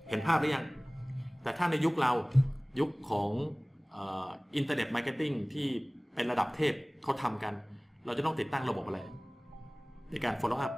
เห็นภาพหรือยัง แต่ถ้าในยุคเรายุคของ internet marketing ที่เป็นระดับเทพเขาทำกัน เราจะต้องติดตั้งระบบอะไร ในการ follow up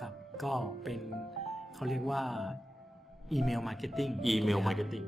ครับ ก็เป็นเขาเรียกว่า email marketing email marketing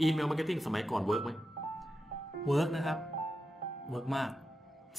email marketing สมัยก่อน work ไหม work นะครับwork มาก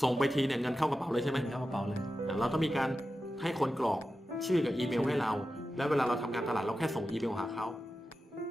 ส่งไปทีเนี่ยเงินเข้ากระเป๋าเลยใช่ไหมเงินเข้ากระเป๋าเลยอะเราต้องมีการให้คนกรอกชื่อกับอีเมลให้เรา แล้วเวลาเราทำการตลาดเราแค่ส่งอีเมลหาเขา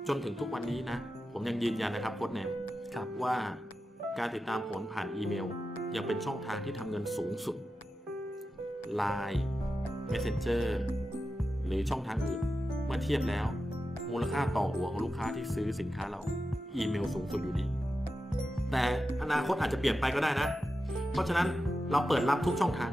จนถึงทุกวันนี้นะ ผมยังยืนยันนะครับโค้ชแนมครับว่าการติดตามผลผ่านอีเมล ยังเป็นช่องทางที่ทำเงินสูงสุด Line Messenger หรือช่องทางอื่น เมื่อเทียบแล้ว มูลค่าต่อหัวของลูกค้าที่ซื้อสินค้าเรา อีเมลสูงสุดอยู่ดี แต่อนาคตอาจจะเปลี่ยนไปก็ได้นะ เพราะฉะนั้นเราเปิดรับทุกช่องทาง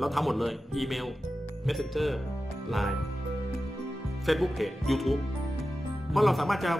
เราทำหมดเลย อีเมล Messenger Line Facebook Page YouTube เพราะเราสามารถจะ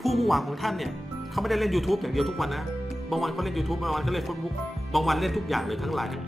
ผู้มุ่งหวังของท่านเนี่ยเขาไม่ได้เล่น YouTube อย่างเดียวทุกวันนะบางวันเขาเล่น YouTube บางวันเขาเล่น Facebook บางวันเล่นทุกอย่างเลยทั้งหลายทั้ง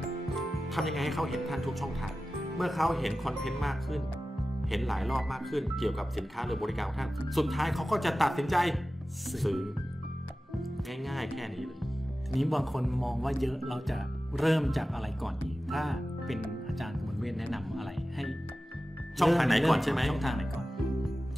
ทำยังไงให้เขาเห็นท่านทุกช่องทาง เมื่อเขาเห็นคอนเทนต์มากขึ้น เห็นหลายรอบมากขึ้น เกี่ยวกับสินค้าหรือบริการของท่าน สุดท้ายเขาก็จะตัดสินใจซื้อง่ายๆ แค่นี้เลยทีนี้บางคนมองว่าเยอะเราจะเริ่มจากอะไรก่อนดีถ้าเป็นอาจารย์กมลเวทแนะนำอะไรให้ ช่องทางไหนก่อนเริ่ใช่ไหมช่องทางไหนก่อน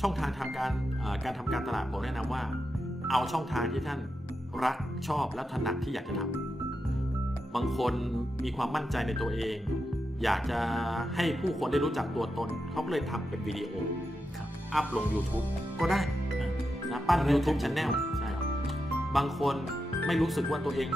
ช่องทางทำการเอ่อการทำการตลาดผมแนะนำว่า เอาช่องทางที่ท่านรักชอบและถนัดที่อยากจะทำบางคนมีความมั่นใจในตัวเอง อยากจะให้ผู้คนได้รู้จักตัวตน เขาก็เลยทำเป็นวิดีโอครับอัพลง YouTube ก็ได้อ่านะปั้นเริ่ม YouTube จาก Channel ใช่ครับบางคนไม่รู้สึกว่าตัวเอง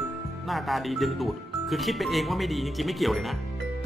หน้าตาดีดึงดูด คือคิดไปเองว่าไม่ดีจริงๆไม่เกี่ยวเลยนะ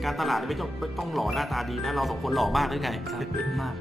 การตลาดไม่ต้องไม่ต้องหล่อหน้าตาดีนะ เราสองคนหล่อมากหรือไงครับมาก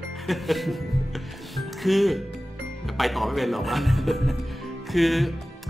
คือไปต่อไม่เป็นหรอกว่าคือ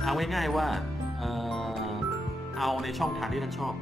เอาง่ายๆว่าเอ่อเอาในช่องทางที่ท่านชอบ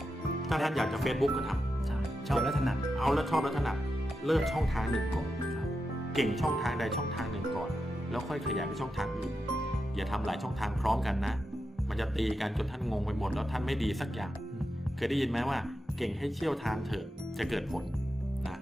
ถ้าท่านอยากจะ Facebook ก็ทำใช่ชอบและถนัด เอาแล้วชอบแล้วถนัด เริ่มช่องทางหนึ่งก่อนครับเก่งช่องทางใดช่องทางหนึ่งก่อน แล้วค่อยขยายไปช่องทางอื่น อย่าทำหลายช่องทางพร้อมกันนะ มันจะตีกันจนท่านงงไปหมดแล้วท่านไม่ดีสักอย่างอืม เคยได้ยินไหมว่า เก่งให้เชี่ยวทานเถอะจะเกิดผลนะ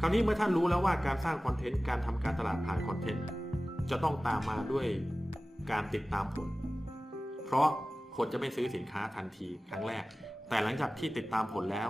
คราวนี้เมื่อท่านรู้แล้วว่าการสร้างคอนเทนต์การทำการตลาดผ่านคอนเทนต์จะต้องตามมาด้วยการติดตามผล เพราะคนจะไม่ซื้อสินค้าทันทีครั้งแรก แต่หลังจากที่ติดตามผลแล้ว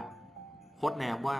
โค้ดแนมว่า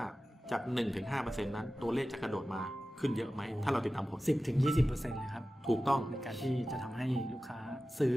จาก 1-5%นั้นตัวเลขจะกระโดดมาขึ้นเยอะไหม ถ้าเราติดตามผลสิบถึงยี่สิบเปอร์เซ็นต์เลยครับ ถูกต้องในการที่จะทำให้ลูกค้าซื้อ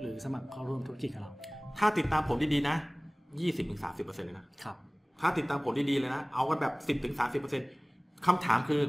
หรือสมัครเข้าร่วมธุรกิจกับเรา ถ้าติดตามผมดีๆนะ 20-30%เลยนะครับ ถ้าติดตามผลดีๆเลยนะ เอากันแบบ10-30%คำถามคือ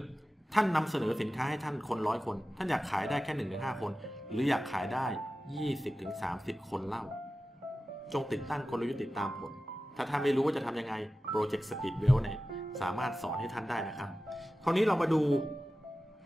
ท่านนำเสนอสินค้าให้ท่านคนร้อยคน ท่านอยากขายได้แค่1-5ถึงคน หรืออยากขายได้20-30คนเล่า จงติดตั้งกลยุทธ์ติดตามผล ถ้าท่านไม่รู้ว่าจะทำยังไง Project Speed Well เนี่ยสามารถสอนให้ท่านได้นะครับ คราวนี้เรามาดู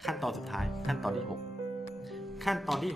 ขั้นตอนสุดท้าย ขั้นตอนที่ 6 ขั้นตอนที่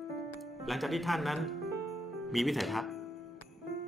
6 หลังจากที่ท่านนั้นมีวิสัยทัศน์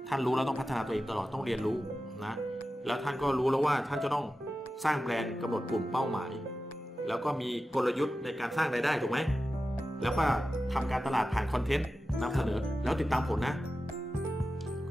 ท่านรู้แล้วต้องพัฒนาตัวเองตลอดต้องเรียนรู้นะแล้วท่านก็รู้แล้วว่าท่านจะต้องสร้างแบรนด์กำหนดกลุ่มเป้าหมาย แล้วก็มีกลยุทธ์ในการสร้างรายได้ถูกไหมแล้วก็ทำการตลาดผ่านคอนเทนต์นำเสนอ แล้วติดตามผลนะ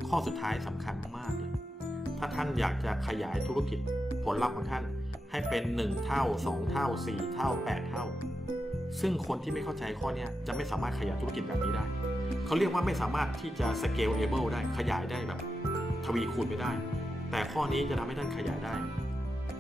ข้อสุดท้ายสำคัญมากเลย ถ้าท่านอยากจะขยายธุรกิจผลลัพธ์ของท่านให้เป็น 1 เท่า 2 เท่า 4 เท่า 8 เท่า ซึ่งคนที่ไม่เข้าใจข้อนี้จะไม่สามารถขยายธุรกิจแบบนี้ได้ เขาเรียกว่าไม่สามารถที่จะ scalable ได้ขยายได้แบบทวีคูณไปได้ แต่ข้อนี้จะทำให้ท่านขยายได้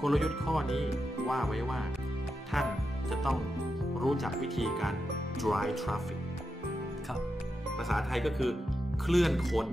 กลยุทธ์ข้อนี้ว่าไว้ว่า ท่านจะต้องรู้จักวิธีการ drive traffic ครับ ภาษาไทยก็คือเคลื่อนคน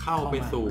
เข้าไปเข้ามาสู่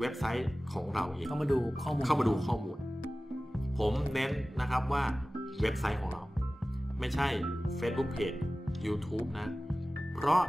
เว็บไซต์ของเราเองเข้ามาดูข้อมูลเข้ามาดูข้อมูล ผมเน้นนะครับว่าเว็บไซต์ของเรา ไม่ใช่ Facebook Page YouTube นะ เพราะ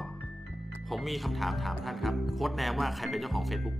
ผมมีคำถามถามท่านครับ โค้ชแนมว่าใครเป็นเจ้าของ Facebook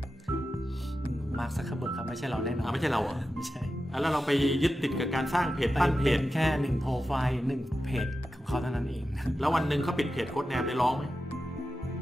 มาร์คซักเคอร์เบิร์กครับไม่ใช่เราแน่นอนอ่าไม่ใช่เราเหรอไม่ใช่อะแล้วเราไปยึดติดกับการสร้างเพจไปปั้นเพเพียงแค่หนึ่งโปรไฟล์หนึ่งเพจของเขาเท่านั้นเอง แล้ววันหนึ่งเขาปิดเพจโค้ชแนมได้ร้องไหม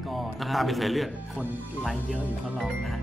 ก็น้ำตาเป็นสายเลือด คนไลค์เยอะอยู่ก็ร้องนะฮะ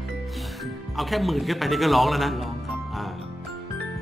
เอาแค่หมื่นขึ้นไปนี่ก็ร้องแล้วนะร้องครับ อ่า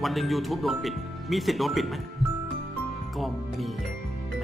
วันหนึ่ง YouTube โดนปิด มีสิทธิ์โดนปิดไหม ก็มี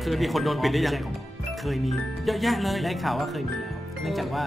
เคยมีคนโดนปิดหรือยัง ไม่ใช่ของผม เคยมีเยอะแยะเลยได้ข่าวว่าเคยมีแล้วเนื่องจากว่า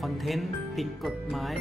content ผิดกฎหมาย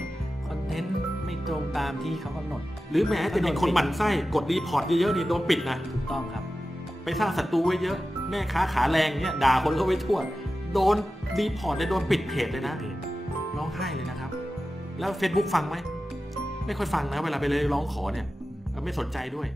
content ไม่ตรงตามที่เขากำหนด หรือแม้จะมีคนหมั่นไส้กด report เยอะๆนี่โดนปิดนะถูกต้องครับ ไปสร้างศัตรูไว้เยอะแม่ค้าขาแรงเนี่ยด่าคนเข้าไว้ทั่ว โดน report เลยโดนปิดเพจเลยนะเพจร้องไห้เลยนะครับ แล้ว Facebook ฟังไหมไม่ค่อยฟังนะเวลาไปเลยร้องขอเนี่ยไม่สนใจด้วย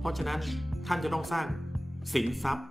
เพราะฉะนั้นท่านจะต้องสร้างสินทรัพย์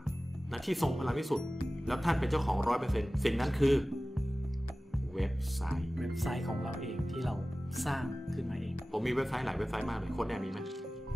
นะที่ทรงพลังที่สุด แล้วท่านเป็นเจ้าของร้อยเปอร์เซ็นต์สิ่งนั้นคือเว็บไซต์เว็บไซต์ของเราเองที่เราสร้างขึ้นมาเอง ผมมีเว็บไซต์หลายเว็บไซต์มากเลยโค้ดแนมมีไหม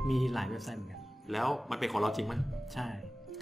มีหลายเว็บไซต์เหมือนกันแล้วมันเป็นของเราจริงไหมใช่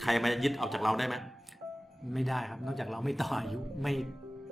ใครมายึดเอาจากเราได้ไหมไม่ได้ครับนอกจากเราไม่ต่ออายุไม่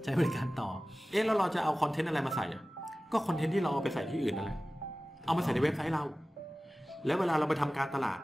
ใช้บริการต่อ เอ๊ะแล้วเราจะเอา content อะไรมาใส่อะก็ content ที่เราเอาไปใส่ที่อื่นนั่นแหละเอามาใส่ในเว็บไซต์เรา แล้วเวลาเราไปทำการตลาด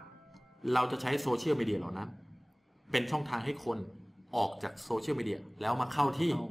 เราจะใช้โซเชียลมีเดียเหล่านั้น เป็นช่องทางให้คน ออกจากโซเชียลมีเดียแล้วมาเข้าที่เข้า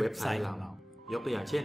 เว็บไซต์ของเรา ยกตัวอย่างเช่น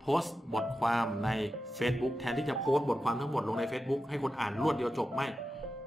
โพสต์บทความใน Facebook แทนที่จะโพสต์บทความทั้งหมดลงใน Facebook ให้คนอ่านรวดเดียวจบไม่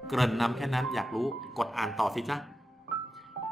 เกริ่นนำแค่นั้นอยากรู้กดอ่านต่อสิจ้ะ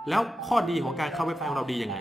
แล้วข้อดีของการเข้าเว็บไซต์ของเราดียังไง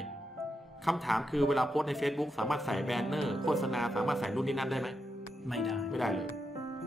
คำถามคือเวลาโพสต์ใน Facebook สามารถใส่แบนเนอร์โฆษณาสามารถใส่นู่นนี่นั่นได้ไหมไม่ได้ไม่ได้เลย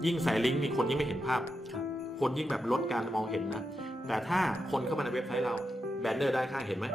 ยิ่งใส่ลิงก์นี่คนยิ่งไม่เห็นภาพครับคนยิ่งแบบลดการมองเห็นนะ แต่ถ้าคนเข้ามาในเว็บไซต์เรา แบนเนอร์ด้านข้างเห็นไหม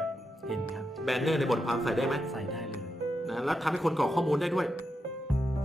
เห็นครับแบนเนอร์ในบทความใส่ได้ไหมใส่ได้เลยนะแล้วทำให้คนกรอกข้อมูลได้ด้วย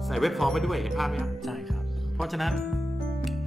ใส่ web form ไปด้วยเห็นภาพไหมครับใช่ครับ เพราะฉะนั้น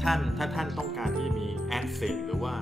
ท่านถ้าท่านต้องการที่มี asset หรือว่า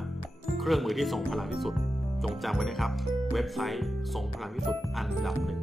เครื่องมือที่ทรงพลังที่สุด จงจำไว้นะครับ เว็บไซต์ทรงพลังที่สุดอันดับหนึ่ง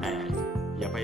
แต่อย่าไป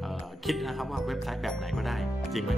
เอ่อคิดนะครับว่าเว็บไซต์แบบไหนก็ได้จริงไหม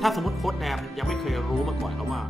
ถ้าสมมติโค้ชแนมยังไม่เคยรู้มาก่อนครับว่า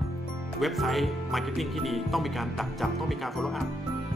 เว็บไซต์ marketing ที่ดีต้องมีการดักจับต้องมีการ follow up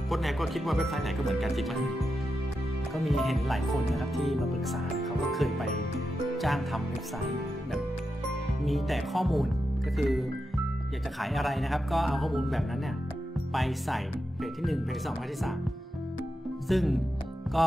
โค้ชแนมก็คิดว่าเว็บไซต์ไหนก็เหมือนกันจริงไหมก็มีเห็นหลายคนนะครับที่มาปรึกษาเขาก็เคยไปจ้างทำเว็บไซต์แบบมีแต่ข้อมูลก็คือ อยากจะขายอะไรนะครับ ก็เอาข้อมูลแบบนั้นเนี่ยไปใส่เพจที่1เพจที่2เพจที่3ซึ่งก็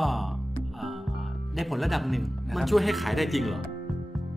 ได้ผลระดับหนึ่งมันช่วยให้ขายได้จริงเหรอ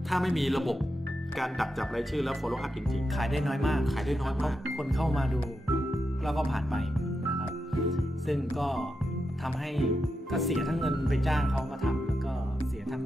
ถ้าไม่มีระบบ การดักจับรายชื่อแล้ว follow up จริง ขายได้น้อยมากขายได้น้อยมากเพระคนเข้ามาดูแล้วก็ผ่านไปนะครับ ซึ่งก็ทำให้ก็เสียทั้งเงินไปจ้างเขามาทำแล้วก็เสียทั้ง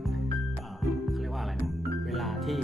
เอ่อเขาเรียกว่าอะไรนะเวลาที่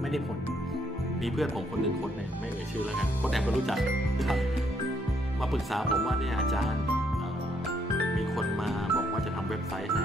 ไม่ได้ผล ๆ มีเพื่อนผมคนหนึ่งคนเนี่ยไม่เอ่ยชื่อแล้วกันคนแอบก็รู้จัก ครับ มาปรึกษาผมว่าเนี่ยอาจารย์เอ่อมีคนมาบอกว่าจะทำเว็บไซต์ให้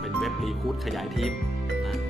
เป็นเว็บรีคูดขยายทีมนะผม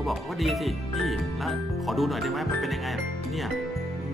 ก็บอกว่าดีสิพี่แล้วขอดูหน่อยได้ไหมมันเป็นยังไง เนี่ย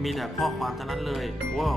มีแต่ข้อความเท่านั้นเลยว่า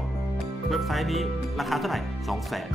เว็บไซต์นี้ราคาเท่าไหร่สองแสน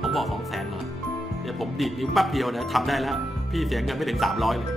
ผมบอกสองแสนเหรอเดี๋ยวผมดีดนิ้วแป๊บเดียวนะทำได้แล้ว พี่เสียเงินไม่ถึงสามร้อยเลย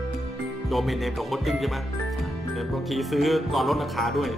โดเมนเนมกับโฮสติ้งใช่ไหมเดี๋ยวบางทีซื้อตอนลดราคาด้วย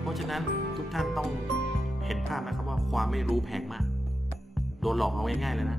เพราะฉะนั้นทุกท่านต้องเห็นภาพนะครับว่าความไม่รู้แพงมาก โดนหลอกเอาง่ายๆเลยนะ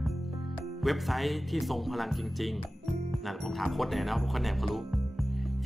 เว็บไซต์ที่ทรงพลังจริงๆ นะผมถามโค้ชแนมนะเพราะโค้ชแนมเขารู้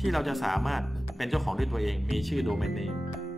ที่เราจะสามารถเป็นเจ้าของด้วยตัวเอง มีชื่อ domain name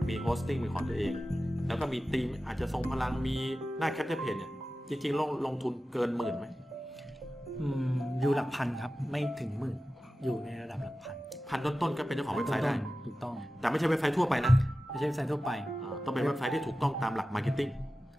มี hosting เป็นของตัวเอง แล้วก็มีทีมอาจจะทรงพลังมีหน้า capture page เนี่ยจริงๆลงลงทุนเกินหมื่นไหมอืมอยู่หลักพันครับ ไม่ถึงหมื่นอยู่ในระดับหลักพันพันต้นๆก็เป็นเจ้าของเว็บไซต์ได้ถูกต้อง แต่ไม่ใช่เว็บไซต์ทั่วไปนะไม่ใช่เว็บไซต์ทั่วไปอ่าต้องเป็นเว็บไซต์ที่ถูกต้องตามหลัก marketing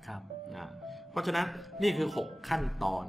ครับนะเพราะฉะนั้นนี่คือ 6 ขั้นตอน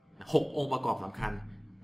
6 องค์ประกอบสำคัญ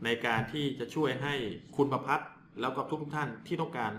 ในการที่จะช่วยให้คุณประพัฒน์แล้วก็ทุกๆท่านที่ต้องการ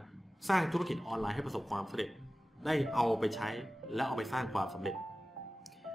สร้างธุรกิจออนไลน์ให้ประสบความสำเร็จ ได้เอาไปใช้และเอาไปสร้างความสำเร็จ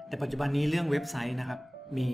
แต่ปัจจุบันนี้เรื่องเว็บไซต์นะครับ มี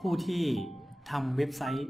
ผู้ที่ทำเว็บไซต์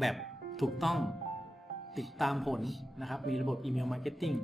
แบบถูกต้องติดตามผลนะครับ มีระบบ email marketing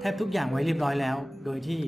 แทบทุกอย่างไว้เรียบร้อยแล้ว โดยที่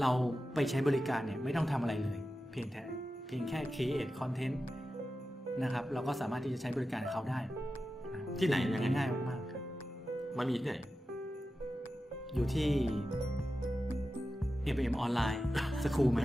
เราไปใช้บริการเนี่ยไม่ต้องทำอะไรเลย เพียงแต่เพียงแค่ create content นะครับ เราก็สามารถที่จะใช้บริการเขาได้นะครับที่ไหนยังไงง่ายๆมากๆครับมันมีที่ไหน อยู่ที่ FM ออนไลน์สคูลไหม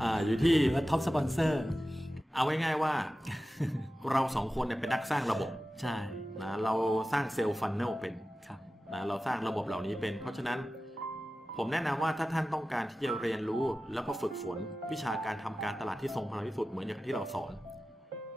อ่าอยู่ที่หรือว่า Top Sponsor เอาไว้ง่ายว่า เราสองคนเนี่ยเป็นนักสร้างระบบใช่นะเราสร้างเซลล์ฟันเนลเป็นครับนะเราสร้างระบบเหล่านี้เป็น เพราะฉะนั้นผมแนะนำว่าถ้าท่านต้องการที่จะเรียนรู้ แล้วก็ฝึกฝนวิชาการทำการตลาดที่ทรงพลังที่สุดเหมือนอย่างที่เราสอน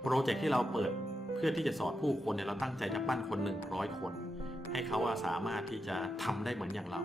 โปรเจกต์ที่เราเปิดเพื่อที่จะสอนผู้คนเนี่ยเราตั้งใจจะปั้นคน100คน ให้เขาอะสามารถที่จะทำได้เหมือนอย่างเรา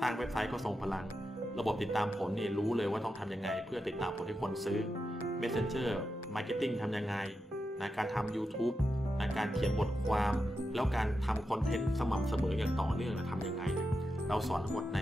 สร้างเว็บไซต์ก็ทรงพลัง ระบบติดตามผลนี่รู้เลยว่าต้องทำยังไง เพื่อติดตามผลให้คนซื้อ Messenger Marketing ทำยังไงนะการทำ YouTube นะการเขียนบทความ แล้วการทำคอนเทนต์สม่ำเสมออย่างต่อเนื่องนะทำยังไง เราสอนทั้งหมดใน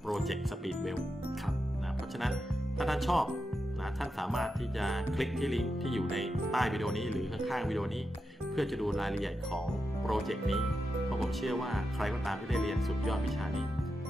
โปรเจกต์ Speedwell ครับนะเพราะฉะนั้นถ้าท่านชอบ นะท่านสามารถที่จะคลิกที่ลิงก์ที่อยู่ในใต้วิดีโอนี้หรือข้างๆวิดีโอนี้ เพื่อจะดูรายละเอียดของโปรเจกต์นี้เพราะผมเชื่อว่าใครก็ตามที่ได้เรียนสุดยอดวิชานี้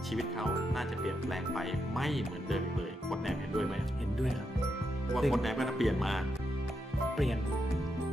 ชีวิตเขาน่าจะเปลี่ยนแปลงไปไม่เหมือนเดิมอีกเลยโค้ชแนมเห็นด้วยไหมเห็นด้วยครับ ว่าโค้ชแนมก็จะเปลี่ยนมา เปลี่ยน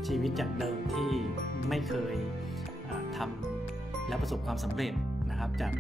ชีวิตจากเดิมที่ไม่เคยอ่าทำและประสบความสำเร็จนะครับจาก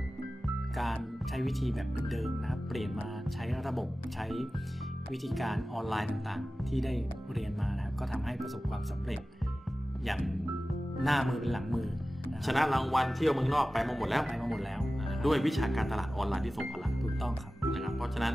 การใช้วิธีแบบเดิมๆนะครับ เปลี่ยนมาใช้ระบบใช้ วิธีการออนไลน์ต่างๆ ที่ได้เรียนมานะครับ ก็ทำให้ประสบความสำเร็จ อย่างหน้ามือเป็นหลังมือนะชนะรางวัลเที่ยวเมืองนอกไปมาหมดแล้วไปมาหมดแล้วอ่าด้วยวิชาการตลาดออนไลน์ที่ทรงพลังถูกต้องครับนะครับ เพราะฉะนั้น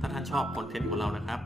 ถ้าท่านชอบคอนเทนต์ของเรานะครับ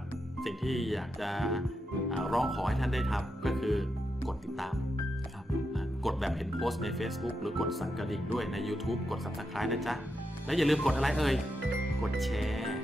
สิ่งที่อยากจะอ่าร้องขอให้ท่านได้ทำก็คือกดติดตามครับนะกดแบบเห็นโพสต์ใน Facebook หรือกดสั่นกระดิ่งด้วยใน YouTube กด Subscribe นะจ๊ะ และอย่าลืมกดอะไรเอ่ย กดแชร์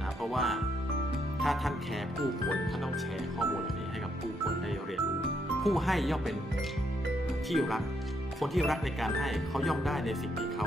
นะเพราะว่า ถ้าท่านแคร์ผู้คนท่านต้องแชร์ข้อมูลเหล่านี้ให้กับผู้คนได้เรียนรู้ผู้ให้ย่อมเป็นที่รัก คนที่รักในการให้เขาย่อมได้ในสิ่งที่เขา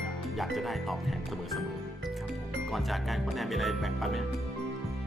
อ่าอยากจะได้ตอบแทนเสมอๆครับผมก่อนจากการโค้ชแนมมีอะไรแบ่งปันไหม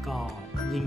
ก็ยิ่ง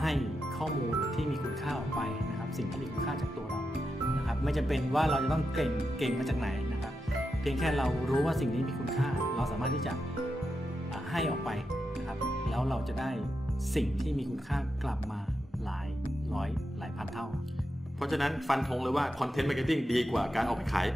ให้ข้อมูลที่มีคุณค่าออกไปนะครับ สิ่งที่มีคุณค่าจากตัวเรานะครับ ไม่จำเป็นว่าเราจะต้องเก่งเก่งมาจากไหนนะครับ เพียงแค่เรารู้ว่าสิ่งนี้มีคุณค่า เราสามารถที่จะอ่าให้ออกไปนะครับ แล้วเราจะได้ สิ่งที่มีคุณค่ากลับมาหลายร้อยหลายพันเท่า เพราะฉะนั้นฟันธงเลยว่า content marketing ดีกว่าการออกไปขาย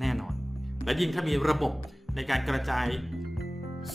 แน่นอน และยิ่งถ้ามีระบบในการกระจาย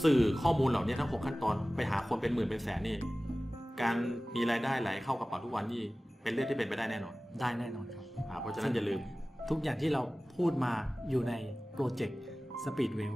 สื่อข้อมูลเหล่านี้ทั้ง 6 ขั้นตอนไปหาคนเป็นหมื่นเป็นแสนนี่การมีรายได้ไหลเข้ากระเป๋าทุกวันนี่เป็นเรื่องที่เป็นไปได้แน่นอน ได้แน่นอนครับอ่าเพราะฉะนั้นอย่าลืม ทุกอย่างที่เราพูดมาอยู่ในโปรเจกต์ Speedwell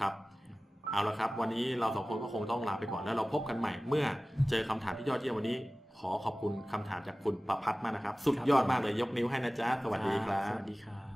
ครับ เอาละครับ วันนี้เราสองคนก็คงต้องลาไปก่อนแล้วเราพบกันใหม่เมื่อเจอคำถามที่ยอดเยี่ยมวันนี้ ขอขอบคุณคำถามจากคุณประพัฒน์มากนะครับ สุดยอดมากเลยยกนิ้วให้นะจ๊ะสวัสดีครับสวัสดีครับ